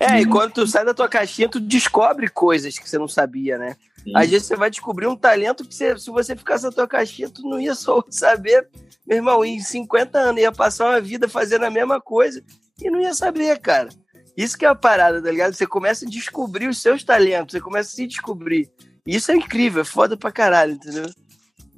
É, e quando tu sai da tua caixinha, tu descobre coisas que você não sabia, né? Sim. Às vezes você vai descobrir um talento que você, se você ficasse na tua caixinha, tu não ia só saber. Meu irmão, em 50 anos ia passar uma vida fazendo a mesma coisa e não ia saber, cara. Isso que é a parada, tá ligado? Você começa a descobrir os seus talentos, você começa a se descobrir. Isso é incrível, é foda pra caralho, entendeu?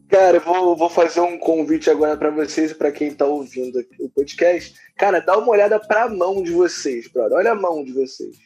Cara, eu vou, vou fazer um convite agora para vocês e para quem tá ouvindo o podcast. Cara, dá uma olhada pra mão de vocês, brother. Olha a mão de vocês.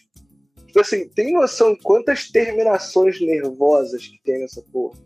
Tipo assim, tem noção quantas terminações nervosas que tem nessa porra?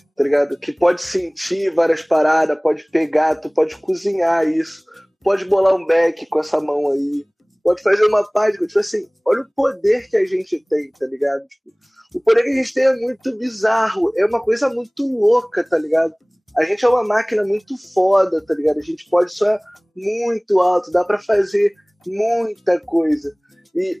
Tá ligado? Que pode sentir várias paradas, pode pegar, tu pode cozinhar isso, pode bolar um beck com essa mão aí, pode fazer uma página. Tipo assim, olha o poder que a gente tem, tá ligado? Tipo, o poder que a gente tem é muito bizarro, é uma coisa muito louca, tá ligado? A gente é uma máquina muito foda, tá ligado? A gente pode sonhar muito alto, dá para fazer muita coisa. E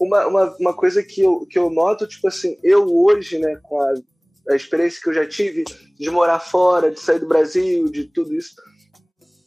uma, uma, uma coisa que eu, que eu noto, tipo assim, eu hoje, né, com a, a experiência que eu já tive de morar fora, de sair do Brasil, de tudo isso.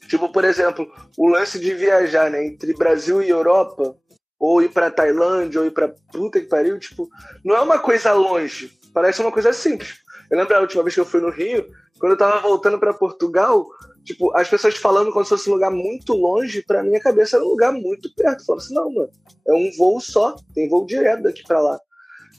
Tipo, por exemplo, o lance de viajar, né, entre Brasil e Europa, ou ir para Tailândia, ou ir para puta que pariu, tipo, não é uma coisa longe, parece uma coisa simples. Eu lembro a última vez que eu fui no Rio, quando eu tava voltando para Portugal, tipo, as pessoas falando como se fosse um lugar muito longe, para minha cabeça era um lugar muito perto. Falava assim, não, mano, é um voo só, tem voo direto daqui para lá.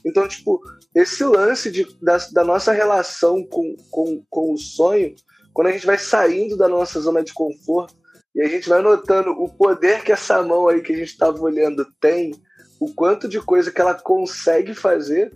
Então, tipo, esse lance de, da, da nossa relação com, com, com o sonho, quando a gente vai saindo da nossa zona de conforto, e a gente vai notando o poder que essa mão aí que a gente estava olhando tem, o quanto de coisa que ela consegue fazer.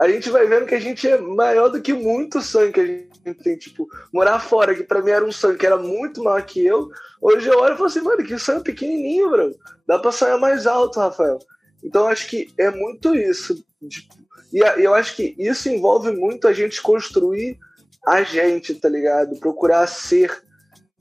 A gente vai vendo que a gente é maior do que muito sonho que a gente tem. Tipo, morar fora, que para mim era um sonho que era muito maior que eu. Hoje eu olho e falo assim, mano, que sonho pequenininho, bro. Dá pra sonhar mais alto, Rafael. Então acho que é muito isso. Tipo, e eu acho que isso envolve muito a gente construir a gente, tá ligado? Procurar ser,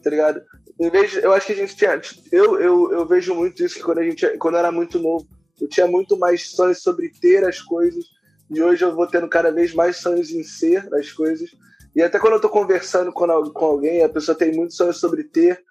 tá ligado? Em vez de, eu acho que a gente tinha eu, eu, eu vejo muito isso que quando a gente quando eu era muito novo eu tinha muito mais sonhos sobre ter as coisas e hoje eu vou tendo cada vez mais sonhos em ser as coisas. E até quando eu tô conversando com, com alguém a pessoa tem muitos sonhos sobre ter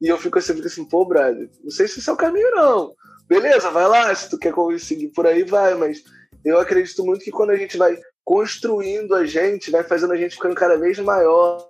e eu fico assim, fico assim pô brother não sei se esse é o caminho não. Beleza vai lá se tu quer conseguir por aí vai mas eu acredito muito que quando a gente vai construindo a gente vai fazendo a gente ficando cada vez maior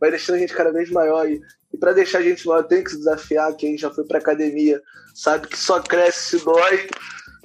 vai deixando a gente cada vez maior e e para deixar a gente maior, tem que se desafiar. Quem já foi para academia sabe que só cresce se dói.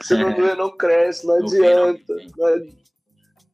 Se não é. doer, não cresce, não, adianta.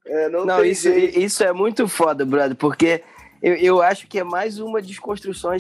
é, não, não isso, isso é muito foda, brother, porque eu, eu acho que é mais uma desconstrução,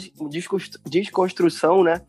desconstrução, né?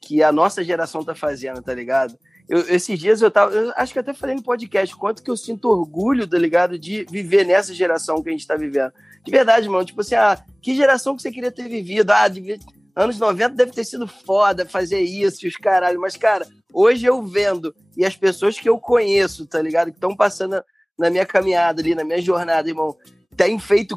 Que a nossa geração tá fazendo, tá ligado? Eu, esses dias eu tava. Eu acho que até falei no podcast quanto que eu sinto orgulho, tá ligado? De viver nessa geração que a gente tá vivendo. De verdade, mano. Tipo assim, ah, que geração que você queria ter vivido? Ah, de, anos 90 deve ter sido foda fazer isso, os caralho. Mas, cara, hoje eu vendo e as pessoas que eu conheço, tá ligado? Que estão passando na minha caminhada ali, na minha jornada, irmão, têm feito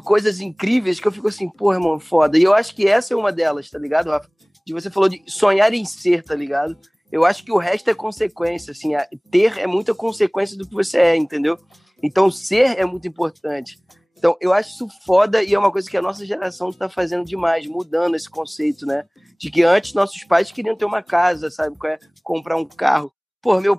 coisas incríveis que eu fico assim, pô, irmão, foda. E eu acho que essa é uma delas, tá ligado, Rafa? De você falou de sonhar em ser, tá ligado? Eu acho que o resto é consequência, assim, ter é muita consequência do que você é, entendeu? Então, ser é muito importante. Então, eu acho isso foda e é uma coisa que a nossa geração está fazendo demais, mudando esse conceito, né? De que antes nossos pais queriam ter uma casa, sabe? É? Comprar um carro. Pô, meu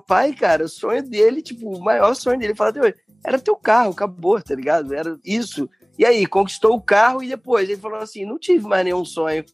pai, cara, o sonho dele, tipo, o maior sonho dele, fala até hoje, era ter o carro, acabou, tá ligado? Era isso. E aí, conquistou o carro e depois ele falou assim: não tive mais nenhum sonho.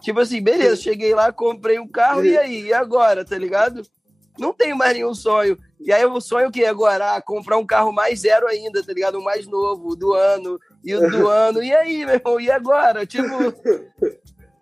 Tipo assim, beleza, cheguei lá, comprei um carro, e aí? E agora, tá ligado? Não tenho mais nenhum sonho. E aí o sonho que agora? Ah, comprar um carro mais zero ainda, tá ligado? O mais novo, do ano, e o do ano. E aí, meu irmão, e agora? Tipo,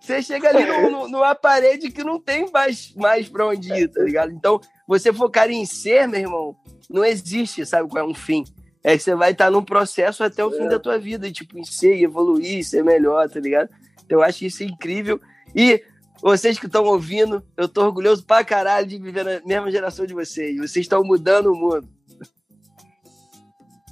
você chega ali no, numa parede que não tem mais, mais pra onde ir, tá ligado? Então, você focar em ser, meu irmão, não existe, sabe qual é um fim. É que você vai estar num processo até o fim da tua vida, tipo, em ser, evoluir, ser melhor, tá ligado? Eu acho isso incrível. E vocês que estão ouvindo, eu tô orgulhoso pra caralho de viver na mesma geração de vocês. Vocês estão mudando o mundo.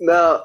Não,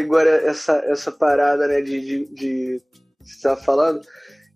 agora essa, essa parada, né, de, de, de você tá falando.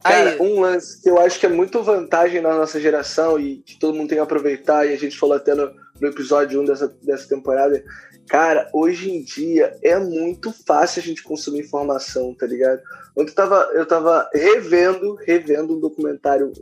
Cara, Aí. um lance que eu acho que é muito vantagem na nossa geração e que todo mundo tem que aproveitar, e a gente falou até no, no episódio 1 dessa, dessa temporada, Cara, hoje em dia é muito fácil a gente consumir informação, tá ligado? Ontem eu tava, eu tava revendo, revendo um documentário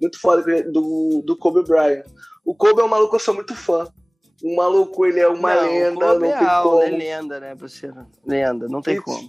muito foda do, do Kobe Bryant. O Kobe é um maluco que eu sou muito fã. O maluco, ele é uma não, lenda, não é tem como. É lenda, né, você? Lenda, não tem e, como.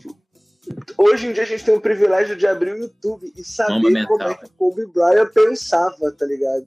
Hoje em dia a gente tem o privilégio de abrir o YouTube e saber como é que o Kobe Bryant pensava, tá ligado?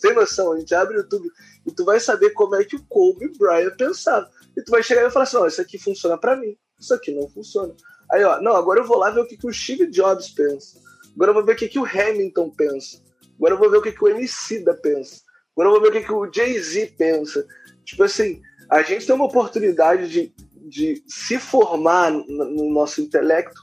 Tem noção? A gente abre o YouTube e tu vai saber como é que o Kobe Bryant pensava. E tu vai chegar e falar assim: ó, isso aqui funciona para mim, isso aqui não funciona. Aí, ó, não, agora eu vou lá ver o que, que o Steve Jobs pensa. Agora eu vou ver o que, que o Hamilton pensa. Agora eu vou ver o que, que o MC da pensa. Agora eu vou ver o que, que o Jay-Z pensa. Tipo assim, a gente tem uma oportunidade de, de se formar no, no nosso intelecto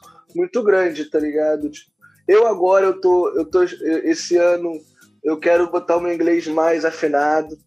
muito grande, tá ligado? Tipo, eu agora, eu tô, eu tô, esse ano, eu quero botar o meu inglês mais afinado.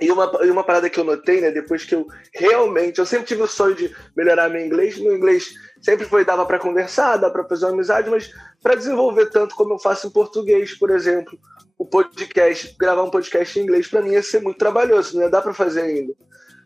E uma, e uma parada que eu notei, né, depois que eu realmente, eu sempre tive o sonho de melhorar meu inglês, meu inglês sempre foi, dava para conversar, dava para fazer uma amizade, mas para desenvolver tanto como eu faço em português, por exemplo, o podcast, gravar um podcast em inglês para mim ia ser muito trabalhoso, não ia dar para fazer ainda.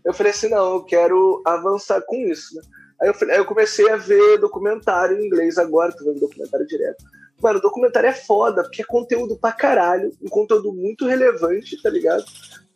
Eu falei assim, não, eu quero avançar com isso, né? Aí eu, aí eu comecei a ver documentário em inglês agora, tô vendo documentário direto. Mano, documentário é foda, porque é conteúdo pra caralho, um conteúdo muito relevante, tá ligado?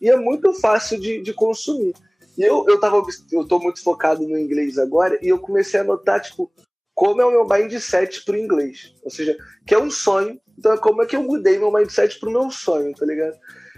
E é muito fácil de, de consumir. E eu, eu, tava, eu tô muito focado no inglês agora e eu comecei a notar, tipo, como é o meu mindset pro inglês. Ou seja, que é um sonho. Então, é como é que eu mudei meu mindset pro meu sonho, tá ligado?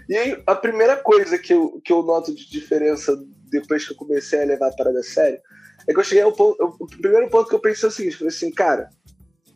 E aí, a primeira coisa que eu, que eu noto de diferença depois que eu comecei a levar a parada a sério é que eu cheguei ao ponto. O primeiro ponto que eu pensei é o seguinte: eu falei assim, cara,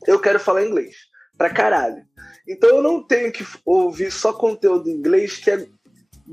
eu quero falar inglês pra caralho. Então eu não tenho que ouvir só conteúdo em inglês que é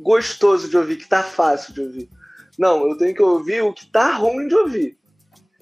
gostoso de ouvir, que tá fácil de ouvir. Não, eu tenho que ouvir o que tá ruim de ouvir.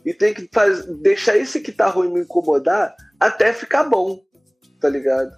E tem que faz, deixar esse que tá ruim me incomodar até ficar bom, tá ligado?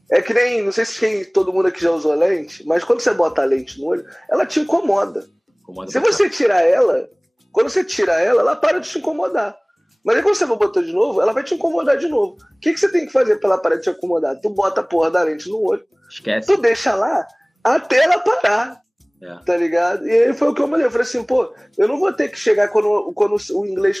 É que nem, não sei se quem, todo mundo aqui já usou lente, mas quando você bota a lente no olho, ela te incomoda. incomoda se você tirar ela, quando você tira ela, ela para de te incomodar. Mas aí quando você botar de novo, ela vai te incomodar de novo. O que, que você tem que fazer pra ela parar de te incomodar? Tu bota a porra da lente no olho. Esquece. Tu deixa lá até ela parar. É. Tá ligado? E aí foi o que eu falei. Eu falei assim, pô, eu não vou ter que chegar quando, quando o inglês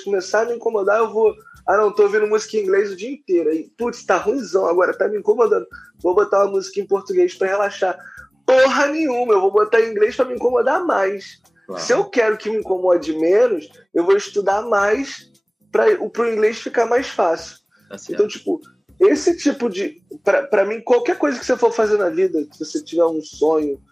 começar a me incomodar, eu vou. Ah, não, tô ouvindo música em inglês o dia inteiro. Aí, putz, tá ruimzão, agora tá me incomodando. Vou botar uma música em português para relaxar. Porra nenhuma, eu vou botar em inglês para me incomodar mais. Claro. Se eu quero que me incomode menos, eu vou estudar mais para o inglês ficar mais fácil. Tá então, tipo, esse tipo de. para mim, qualquer coisa que você for fazer na vida, se você tiver um sonho,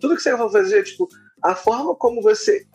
tudo que você for fazer, tipo, a forma como você.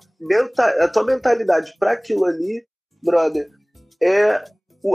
A tua mentalidade para aquilo ali, brother, é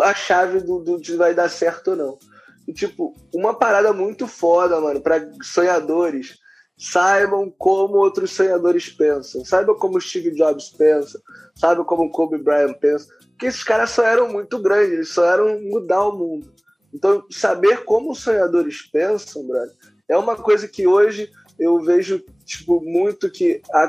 a chave do, do de vai dar certo ou não. E, tipo, uma parada muito foda, mano, para sonhadores. Saibam como outros sonhadores pensam. Saibam como Steve Jobs pensa. Saibam como Kobe Bryant pensa. Porque esses caras só eram muito grandes, eles só eram mudar o mundo. Então, saber como os sonhadores pensam, brother, é uma coisa que hoje eu vejo tipo, muito que a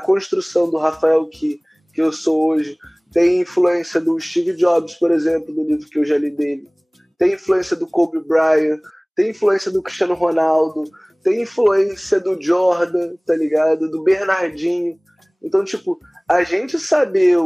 construção do Rafael que, que eu sou hoje tem influência do Steve Jobs, por exemplo, do livro que eu já li dele. Tem influência do Kobe Bryant, tem influência do Cristiano Ronaldo, tem influência do Jordan, tá ligado? Do Bernardinho. Então, tipo, a gente saber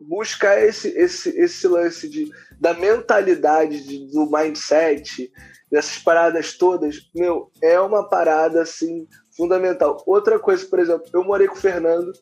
buscar esse, esse, esse lance de, da mentalidade, de, do mindset, dessas paradas todas, meu, é uma parada assim fundamental. Outra coisa, por exemplo, eu morei com o Fernando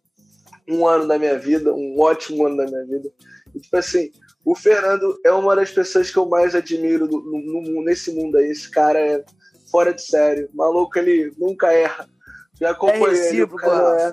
um ano da minha vida, um ótimo ano da minha vida. E, tipo assim, o Fernando é uma das pessoas que eu mais admiro no, no, nesse mundo aí. Esse cara é fora de sério. Maluco, ele nunca erra. Já acompanhei é ele. O cara é...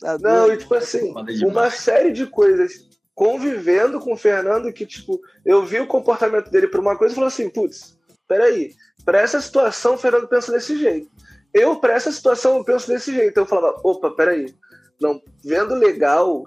Tá Não, e tipo assim, uma série de coisas convivendo com o Fernando que, tipo, eu vi o comportamento dele por uma coisa e falei assim, putz, peraí, para essa situação o Fernando pensa desse jeito. Eu, para essa situação, eu penso desse jeito. Eu falava, opa, peraí, não, vendo legal,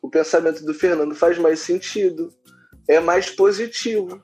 o pensamento do Fernando faz mais sentido, é mais positivo.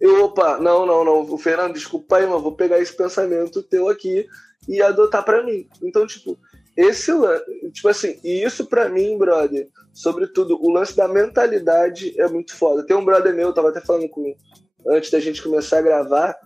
Eu, opa, não, não, não, o Fernando, desculpa aí, mas vou pegar esse pensamento teu aqui e adotar para mim. Então, tipo, esse tipo assim, e isso para mim, brother, sobretudo o lance da mentalidade é muito foda. Tem um brother meu, eu tava até falando com antes da gente começar a gravar,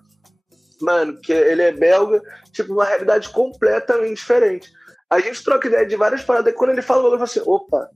mano, que ele é belga, tipo uma realidade completamente diferente. A gente troca ideia de várias paradas, e quando ele fala, eu falo assim, opa,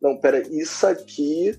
não, pera, isso aqui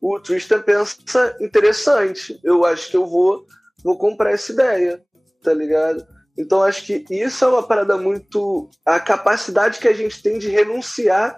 o Tristan pensa interessante. Eu acho que eu vou vou comprar essa ideia, tá ligado? Então acho que isso é uma parada muito. a capacidade que a gente tem de renunciar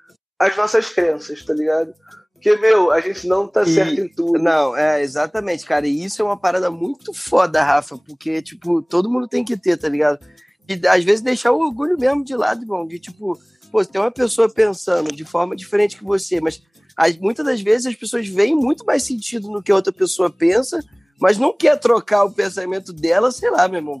às nossas crenças, tá ligado? Porque, meu, a gente não tá e, certo em tudo. Não, é, exatamente, cara. E isso é uma parada muito foda, Rafa, porque, tipo, todo mundo tem que ter, tá ligado? E às vezes deixar o orgulho mesmo de lado, irmão, de tipo, pô, tem uma pessoa pensando de forma diferente que você, mas as, muitas das vezes as pessoas veem muito mais sentido no que a outra pessoa pensa, mas não quer trocar o pensamento dela, sei lá, meu irmão,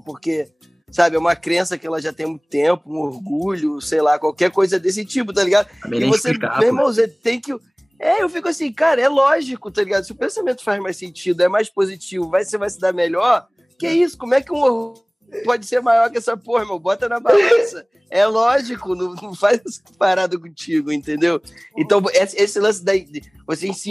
porque sabe? É uma crença que ela já tem muito tempo, um orgulho, sei lá, qualquer coisa desse tipo, tá ligado? e você, meu irmão, você tem que. É, eu fico assim, cara, é lógico, tá ligado? Se o pensamento faz mais sentido, é mais positivo, vai, você vai se dar melhor, que isso? Como é que um orgulho pode ser maior que essa porra, irmão? Bota na balança. É lógico, não, não faz parada contigo, entendeu? Então, esse, esse lance daí, você se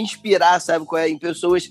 inspirar, sabe, é, em pessoas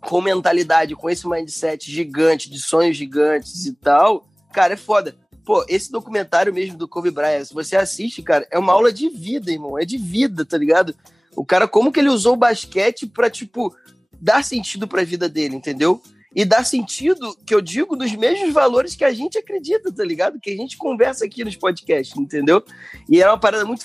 com mentalidade, com esse mindset gigante, de sonhos gigantes e tal, Cara, é foda. Pô, esse documentário mesmo do Kobe Bryant, se você assiste, cara, é uma aula de vida, irmão. É de vida, tá ligado? O cara, como que ele usou o basquete pra, tipo, dar sentido pra vida dele, entendeu? E dar sentido, que eu digo, dos mesmos valores que a gente acredita, tá ligado? Que a gente conversa aqui nos podcasts, entendeu? E era uma parada muito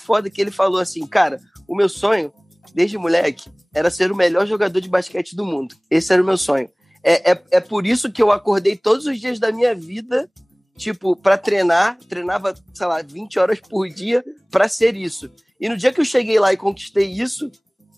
foda que ele falou assim, cara, o meu sonho, desde moleque, era ser o melhor jogador de basquete do mundo. Esse era o meu sonho. É, é, é por isso que eu acordei todos os dias da minha vida tipo, para treinar, treinava, sei lá, 20 horas por dia para ser isso. E no dia que eu cheguei lá e conquistei isso,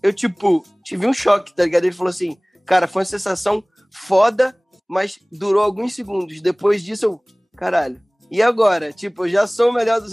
eu, tipo, tive um choque, tá ligado? Ele falou assim, cara, foi uma sensação foda, mas durou alguns segundos. Depois disso, eu, caralho, e agora? Tipo, eu já sou o melhor dos.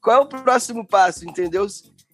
Qual é o próximo passo, entendeu?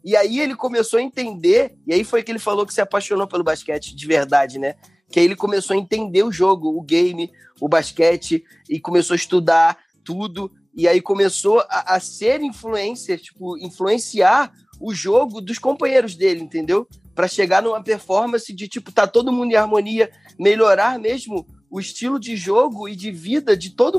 E aí ele começou a entender, e aí foi que ele falou que se apaixonou pelo basquete de verdade, né? Que aí ele começou a entender o jogo, o game, o basquete, e começou a estudar tudo, e aí começou a, a ser influencer, tipo, influenciar o jogo dos companheiros dele, entendeu? Para chegar numa performance de, tipo, tá todo mundo em harmonia, melhorar mesmo o estilo de jogo e de vida de todo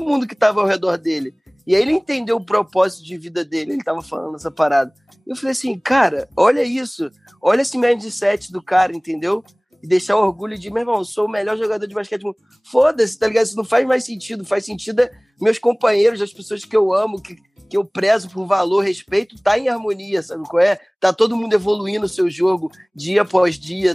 mundo que estava ao redor dele. E aí ele entendeu o propósito de vida dele, ele tava falando essa parada. Eu falei assim, cara, olha isso, olha esse mindset do cara, entendeu? E deixar o orgulho de, meu irmão, sou o melhor jogador de basquete do mundo. Foda-se, tá ligado? Isso não faz mais sentido. Faz sentido é meus companheiros, as pessoas que eu amo, que, que eu prezo por valor, respeito, tá em harmonia, sabe qual é? Tá todo mundo evoluindo o seu jogo dia após dia,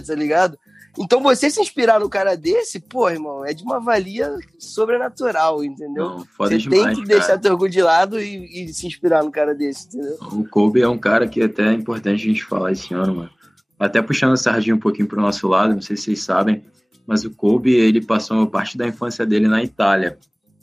tá ligado? Então você se inspirar no cara desse, pô, irmão, é de uma valia sobrenatural, entendeu? Não, você demais, tem que cara. deixar teu orgulho de lado e, e, se inspirar no cara desse, entendeu? O Kobe é um cara que até é importante a gente falar esse ano, mano até puxando a sardinha um pouquinho para o nosso lado, não sei se vocês sabem, mas o Kobe, ele passou parte da infância dele na Itália,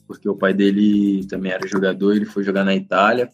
porque o pai dele também era jogador, ele foi jogar na Itália,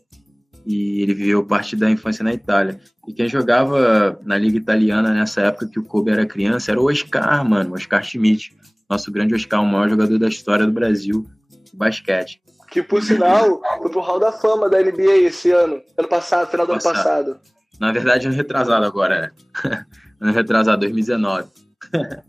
e ele viveu parte da infância na Itália. E quem jogava na Liga Italiana nessa época que o Kobe era criança era o Oscar, mano, Oscar Schmidt, nosso grande Oscar, o maior jogador da história do Brasil de basquete. Que, por sinal, foi pro Hall da Fama da NBA esse ano, ano passado, final do ano passado. Na verdade, ano retrasado agora, é. ano retrasado, 2019.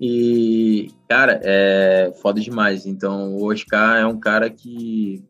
e, cara, é foda demais. Então, o Oscar é um cara que,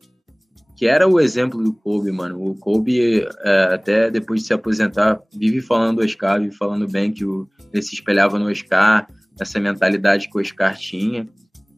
que era o exemplo do Kobe, mano. O Kobe, é, até depois de se aposentar, vive falando do Oscar, vive falando bem que o, ele se espelhava no Oscar, essa mentalidade que o Oscar tinha.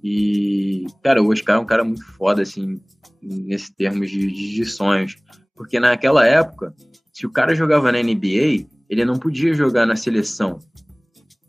E, cara, o Oscar é um cara muito foda, assim, nesse termos de, de sonhos. Porque naquela época, se o cara jogava na NBA, ele não podia jogar na seleção.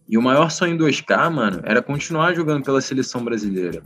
E o maior sonho do Oscar, mano, era continuar jogando pela seleção brasileira.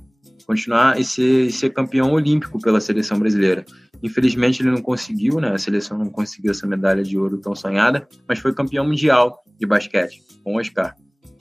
Continuar e ser, ser campeão olímpico pela seleção brasileira. Infelizmente ele não conseguiu, né? A seleção não conseguiu essa medalha de ouro tão sonhada, mas foi campeão mundial de basquete com o Oscar.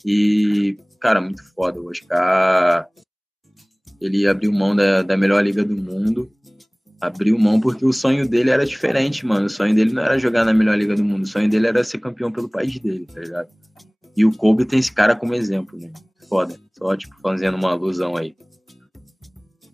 E, cara, muito foda. O Oscar, ele abriu mão da, da melhor liga do mundo. Abriu mão porque o sonho dele era diferente, mano. O sonho dele não era jogar na melhor liga do mundo. O sonho dele era ser campeão pelo país dele, tá ligado? E o Kobe tem esse cara como exemplo, né? Foda. Só, tipo, fazendo uma alusão aí.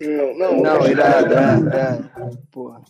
Não, não, não, irado, é, é, porra.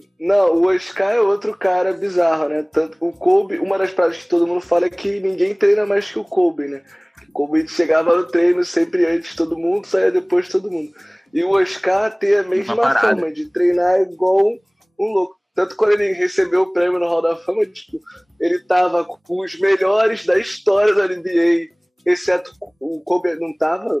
Não, o Oscar é outro cara bizarro, né? Tanto o Kobe, uma das frases que todo mundo fala é que ninguém treina mais que o Kobe, né? O Kobe chegava no treino sempre antes de todo mundo, saía depois de todo mundo. E o Oscar tem a mesma fama de treinar igual um louco. Tanto quando ele recebeu o prêmio no Hall da Fama, tipo, ele tava com os melhores da história da NBA, exceto o Kobe não tava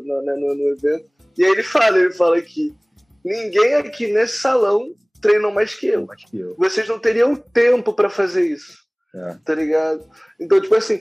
no, né, no, no evento. E aí ele fala, ele fala que ninguém aqui nesse salão treinam mais que eu. Mais que eu. Vocês não teriam tempo para fazer isso. É. Tá ligado? Então, tipo assim,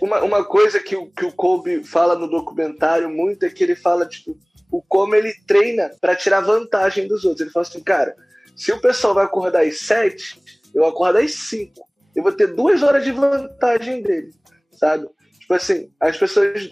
uma, uma coisa que o, que o Kobe fala no documentário muito é que ele fala, tipo, o como ele treina para tirar vantagem dos outros. Ele fala assim, cara, se o pessoal vai acordar às sete, eu acordo às cinco. Eu vou ter duas horas de vantagem dele, sabe? Tipo assim, as pessoas.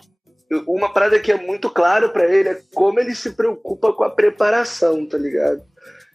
Uma parada que é muito claro para ele é como ele se preocupa com a preparação, tá ligado?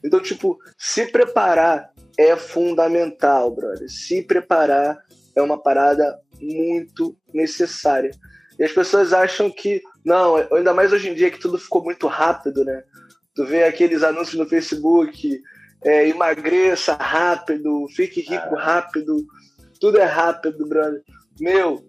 Então, tipo, se preparar é fundamental, brother. Se preparar é uma parada muito necessária. E as pessoas acham que, não, ainda mais hoje em dia que tudo ficou muito rápido, né? Tu vê aqueles anúncios no Facebook, é, emagreça rápido, fique rico ah. rápido, tudo é rápido, brother. Meu,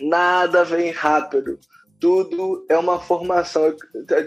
nada vem rápido. Tudo é uma formação.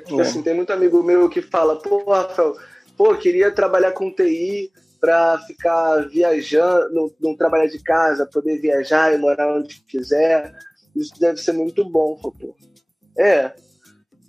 Tipo assim, tem muito amigo meu que fala, pô, Rafael, pô, queria trabalhar com TI para ficar viajando, não, não, trabalhar de casa, poder viajar e morar onde quiser. Isso deve ser muito bom, pô. É,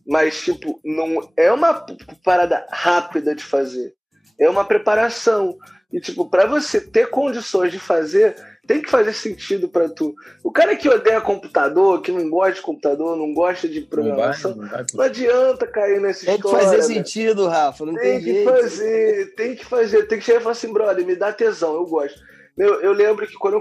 mas tipo, não é uma parada rápida de fazer é uma preparação. E, tipo, para você ter condições de fazer, tem que fazer sentido para tu. O cara que odeia computador, que não gosta de computador, não gosta de programação, não, vai, não, vai, não adianta cair nesse Tem que fazer né? sentido, Rafa, não tem, tem que jeito. fazer, tem que fazer, tem que chegar e falar assim, brother, me dá tesão, eu gosto. Meu, eu lembro que quando eu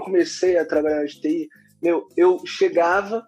comecei a trabalhar na TI, meu, eu chegava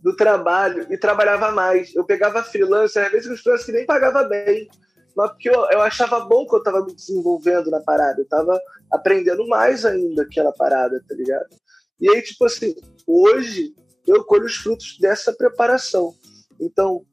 do trabalho e trabalhava mais. Eu pegava freelancer, às vezes os freelancers que nem pagava bem mas porque eu, eu achava bom que eu tava me desenvolvendo na parada, eu tava aprendendo mais ainda aquela parada, tá ligado? E aí, tipo assim, hoje eu colho os frutos dessa preparação. Então,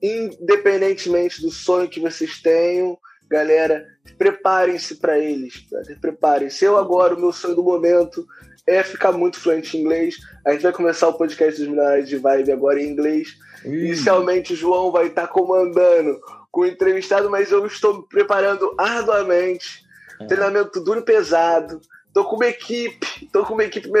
independentemente do sonho que vocês tenham, galera, preparem-se para eles, preparem-se. Eu agora, o meu sonho do momento é ficar muito fluente em inglês. A gente vai começar o podcast dos Milionários de Vibe agora em inglês. Inicialmente, o João vai estar tá comandando com o entrevistado, mas eu estou preparando arduamente. É. Treinamento duro e pesado. Estou com uma equipe, estou com uma equipe me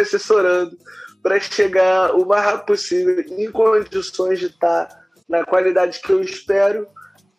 assessorando para chegar o mais rápido possível em condições de estar na qualidade que eu espero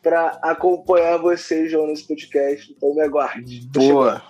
para acompanhar vocês, João, nesse podcast. Então me aguarde. Boa.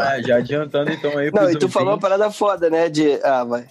É, já adiantando então aí. Não, e tu ouvintes. falou uma parada foda, né? De. Ah, vai.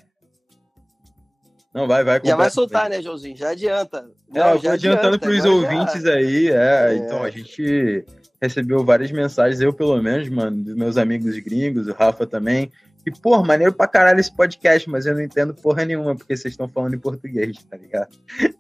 Não, vai, vai. Já vai soltar, né, Joãozinho? Já adianta. Não, Não já adiantando para os ouvintes já... aí, é, é, Então, a gente recebeu várias mensagens, eu pelo menos, mano, dos meus amigos gringos, o Rafa também. E, porra, maneiro pra caralho esse podcast, mas eu não entendo porra nenhuma, porque vocês estão falando em português, tá ligado?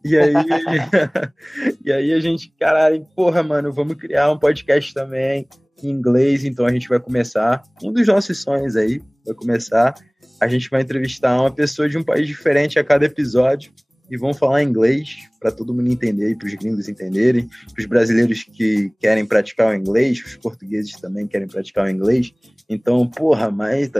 E aí, e aí a gente, caralho, porra, mano, vamos criar um podcast também em inglês, então a gente vai começar. Um dos nossos sonhos aí vai começar a gente vai entrevistar uma pessoa de um país diferente a cada episódio e vão falar inglês para todo mundo entender, para os gringos entenderem, para os brasileiros que querem praticar o inglês, os portugueses também querem praticar o inglês. Então, porra, mas tá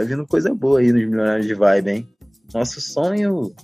vindo coisa boa aí nos Milionários de Vibe, hein? Nosso sonho.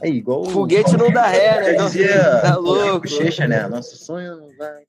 Aí, igual. Foguete não dá ré, né? Dizia, tá louco. Bochecha, né? Nosso sonho não vai.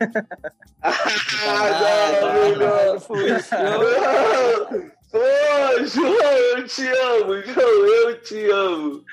ah, não. Ô, João, eu te amo, João, eu te amo.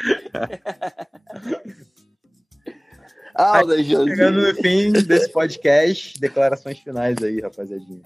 Alda, João. Chegando no fim desse podcast, declarações finais aí, rapaziadinha.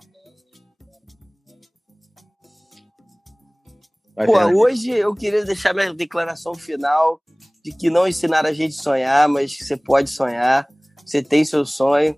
Pô, hoje eu queria deixar minha declaração final de que não ensinar a gente a sonhar, mas que você pode sonhar, você tem seu sonho.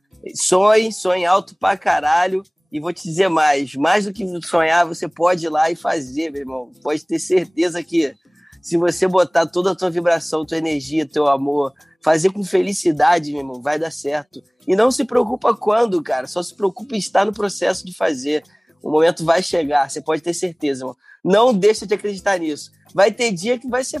Sonhe, sonhe alto pra caralho. E vou te dizer mais: mais do que sonhar, você pode ir lá e fazer, meu irmão. Pode ter certeza que se você botar toda a tua vibração, tua energia, teu amor, fazer com felicidade, meu irmão, vai dar certo. E não se preocupa quando, cara. Só se preocupa em estar no processo de fazer. O momento vai chegar, você pode ter certeza, irmão. Não deixa de acreditar nisso. Vai ter dia que vai ser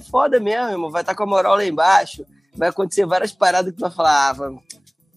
foda mesmo, irmão. Vai estar tá com a moral lá embaixo. Vai acontecer várias paradas que tu vai falar, ah,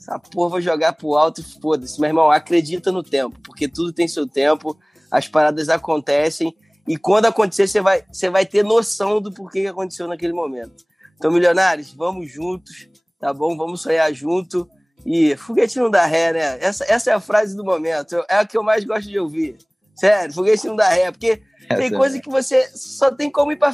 essa porra vou jogar pro alto e foda-se. Meu irmão, acredita no tempo, porque tudo tem seu tempo, as paradas acontecem. E quando acontecer, você vai, você vai ter noção do porquê que aconteceu naquele momento. Então, milionários, vamos juntos, tá bom? Vamos sonhar junto. E foguete não dá ré, né? Essa, essa é a frase do momento. É a que eu mais gosto de ouvir. Sério, foguete não dá ré, porque essa tem coisa é. que você só tem como ir para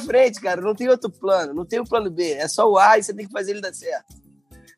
frente, cara. Não tem outro plano, não tem o um plano B. É só o A e você tem que fazer ele dar certo.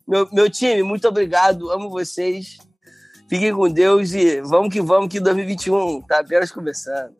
Meu, meu time, muito obrigado. Amo vocês. Fiquem com Deus e vamos que vamos, que 2021 tá apenas começando.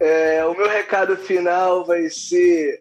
É, o meu recado final vai ser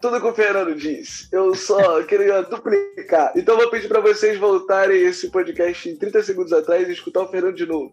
tudo que o Fernando disse. Eu só queria duplicar. Então vou pedir para vocês voltarem esse podcast em 30 segundos atrás e escutar o Fernando de novo.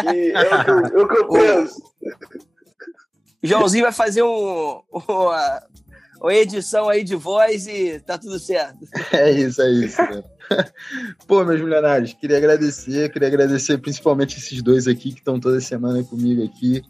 Que é o que eu, é o que eu penso. Joãozinho vai fazer um, uma, uma edição aí de voz e tá tudo certo. É isso, é isso. Né? Pô, meus milionários, queria agradecer, queria agradecer principalmente esses dois aqui que estão toda semana comigo aqui.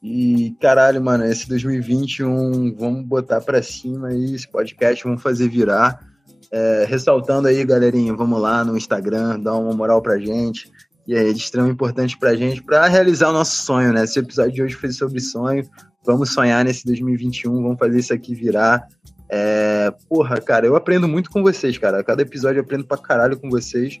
E caralho, mano, esse 2021 vamos botar pra cima aí esse podcast, vamos fazer virar. É, ressaltando aí, galerinha, vamos lá no Instagram, dá uma moral pra gente. E é de extremo importante pra gente para realizar o nosso sonho, né? Esse episódio de hoje foi sobre sonho. Vamos sonhar nesse 2021, vamos fazer isso aqui virar. É, porra, cara, eu aprendo muito com vocês, cara. Cada episódio eu aprendo pra caralho com vocês.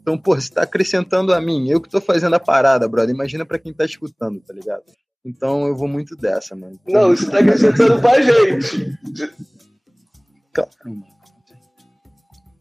Então, porra, você tá acrescentando a mim, eu que tô fazendo a parada, brother. Imagina pra quem tá escutando, tá ligado? Então eu vou muito dessa, mano. Não, você tá acrescentando pra gente. Calma.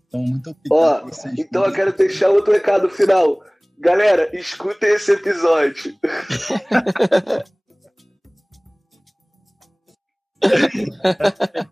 Então, muito Ó, então eu quero deixar outro recado final. Galera, escutem esse episódio.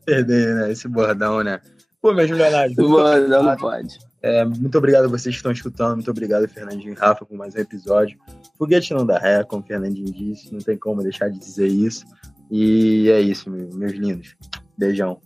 Perder, né? Esse bordão, né? Pô, meus milionários. O bordão não pode. É, muito obrigado a vocês que estão escutando. Muito obrigado, Fernandinho e Rafa, por mais um episódio. Foguete não dá ré, como o Fernandinho disse. Não tem como deixar de dizer isso. E é isso, meus lindos. Beijão.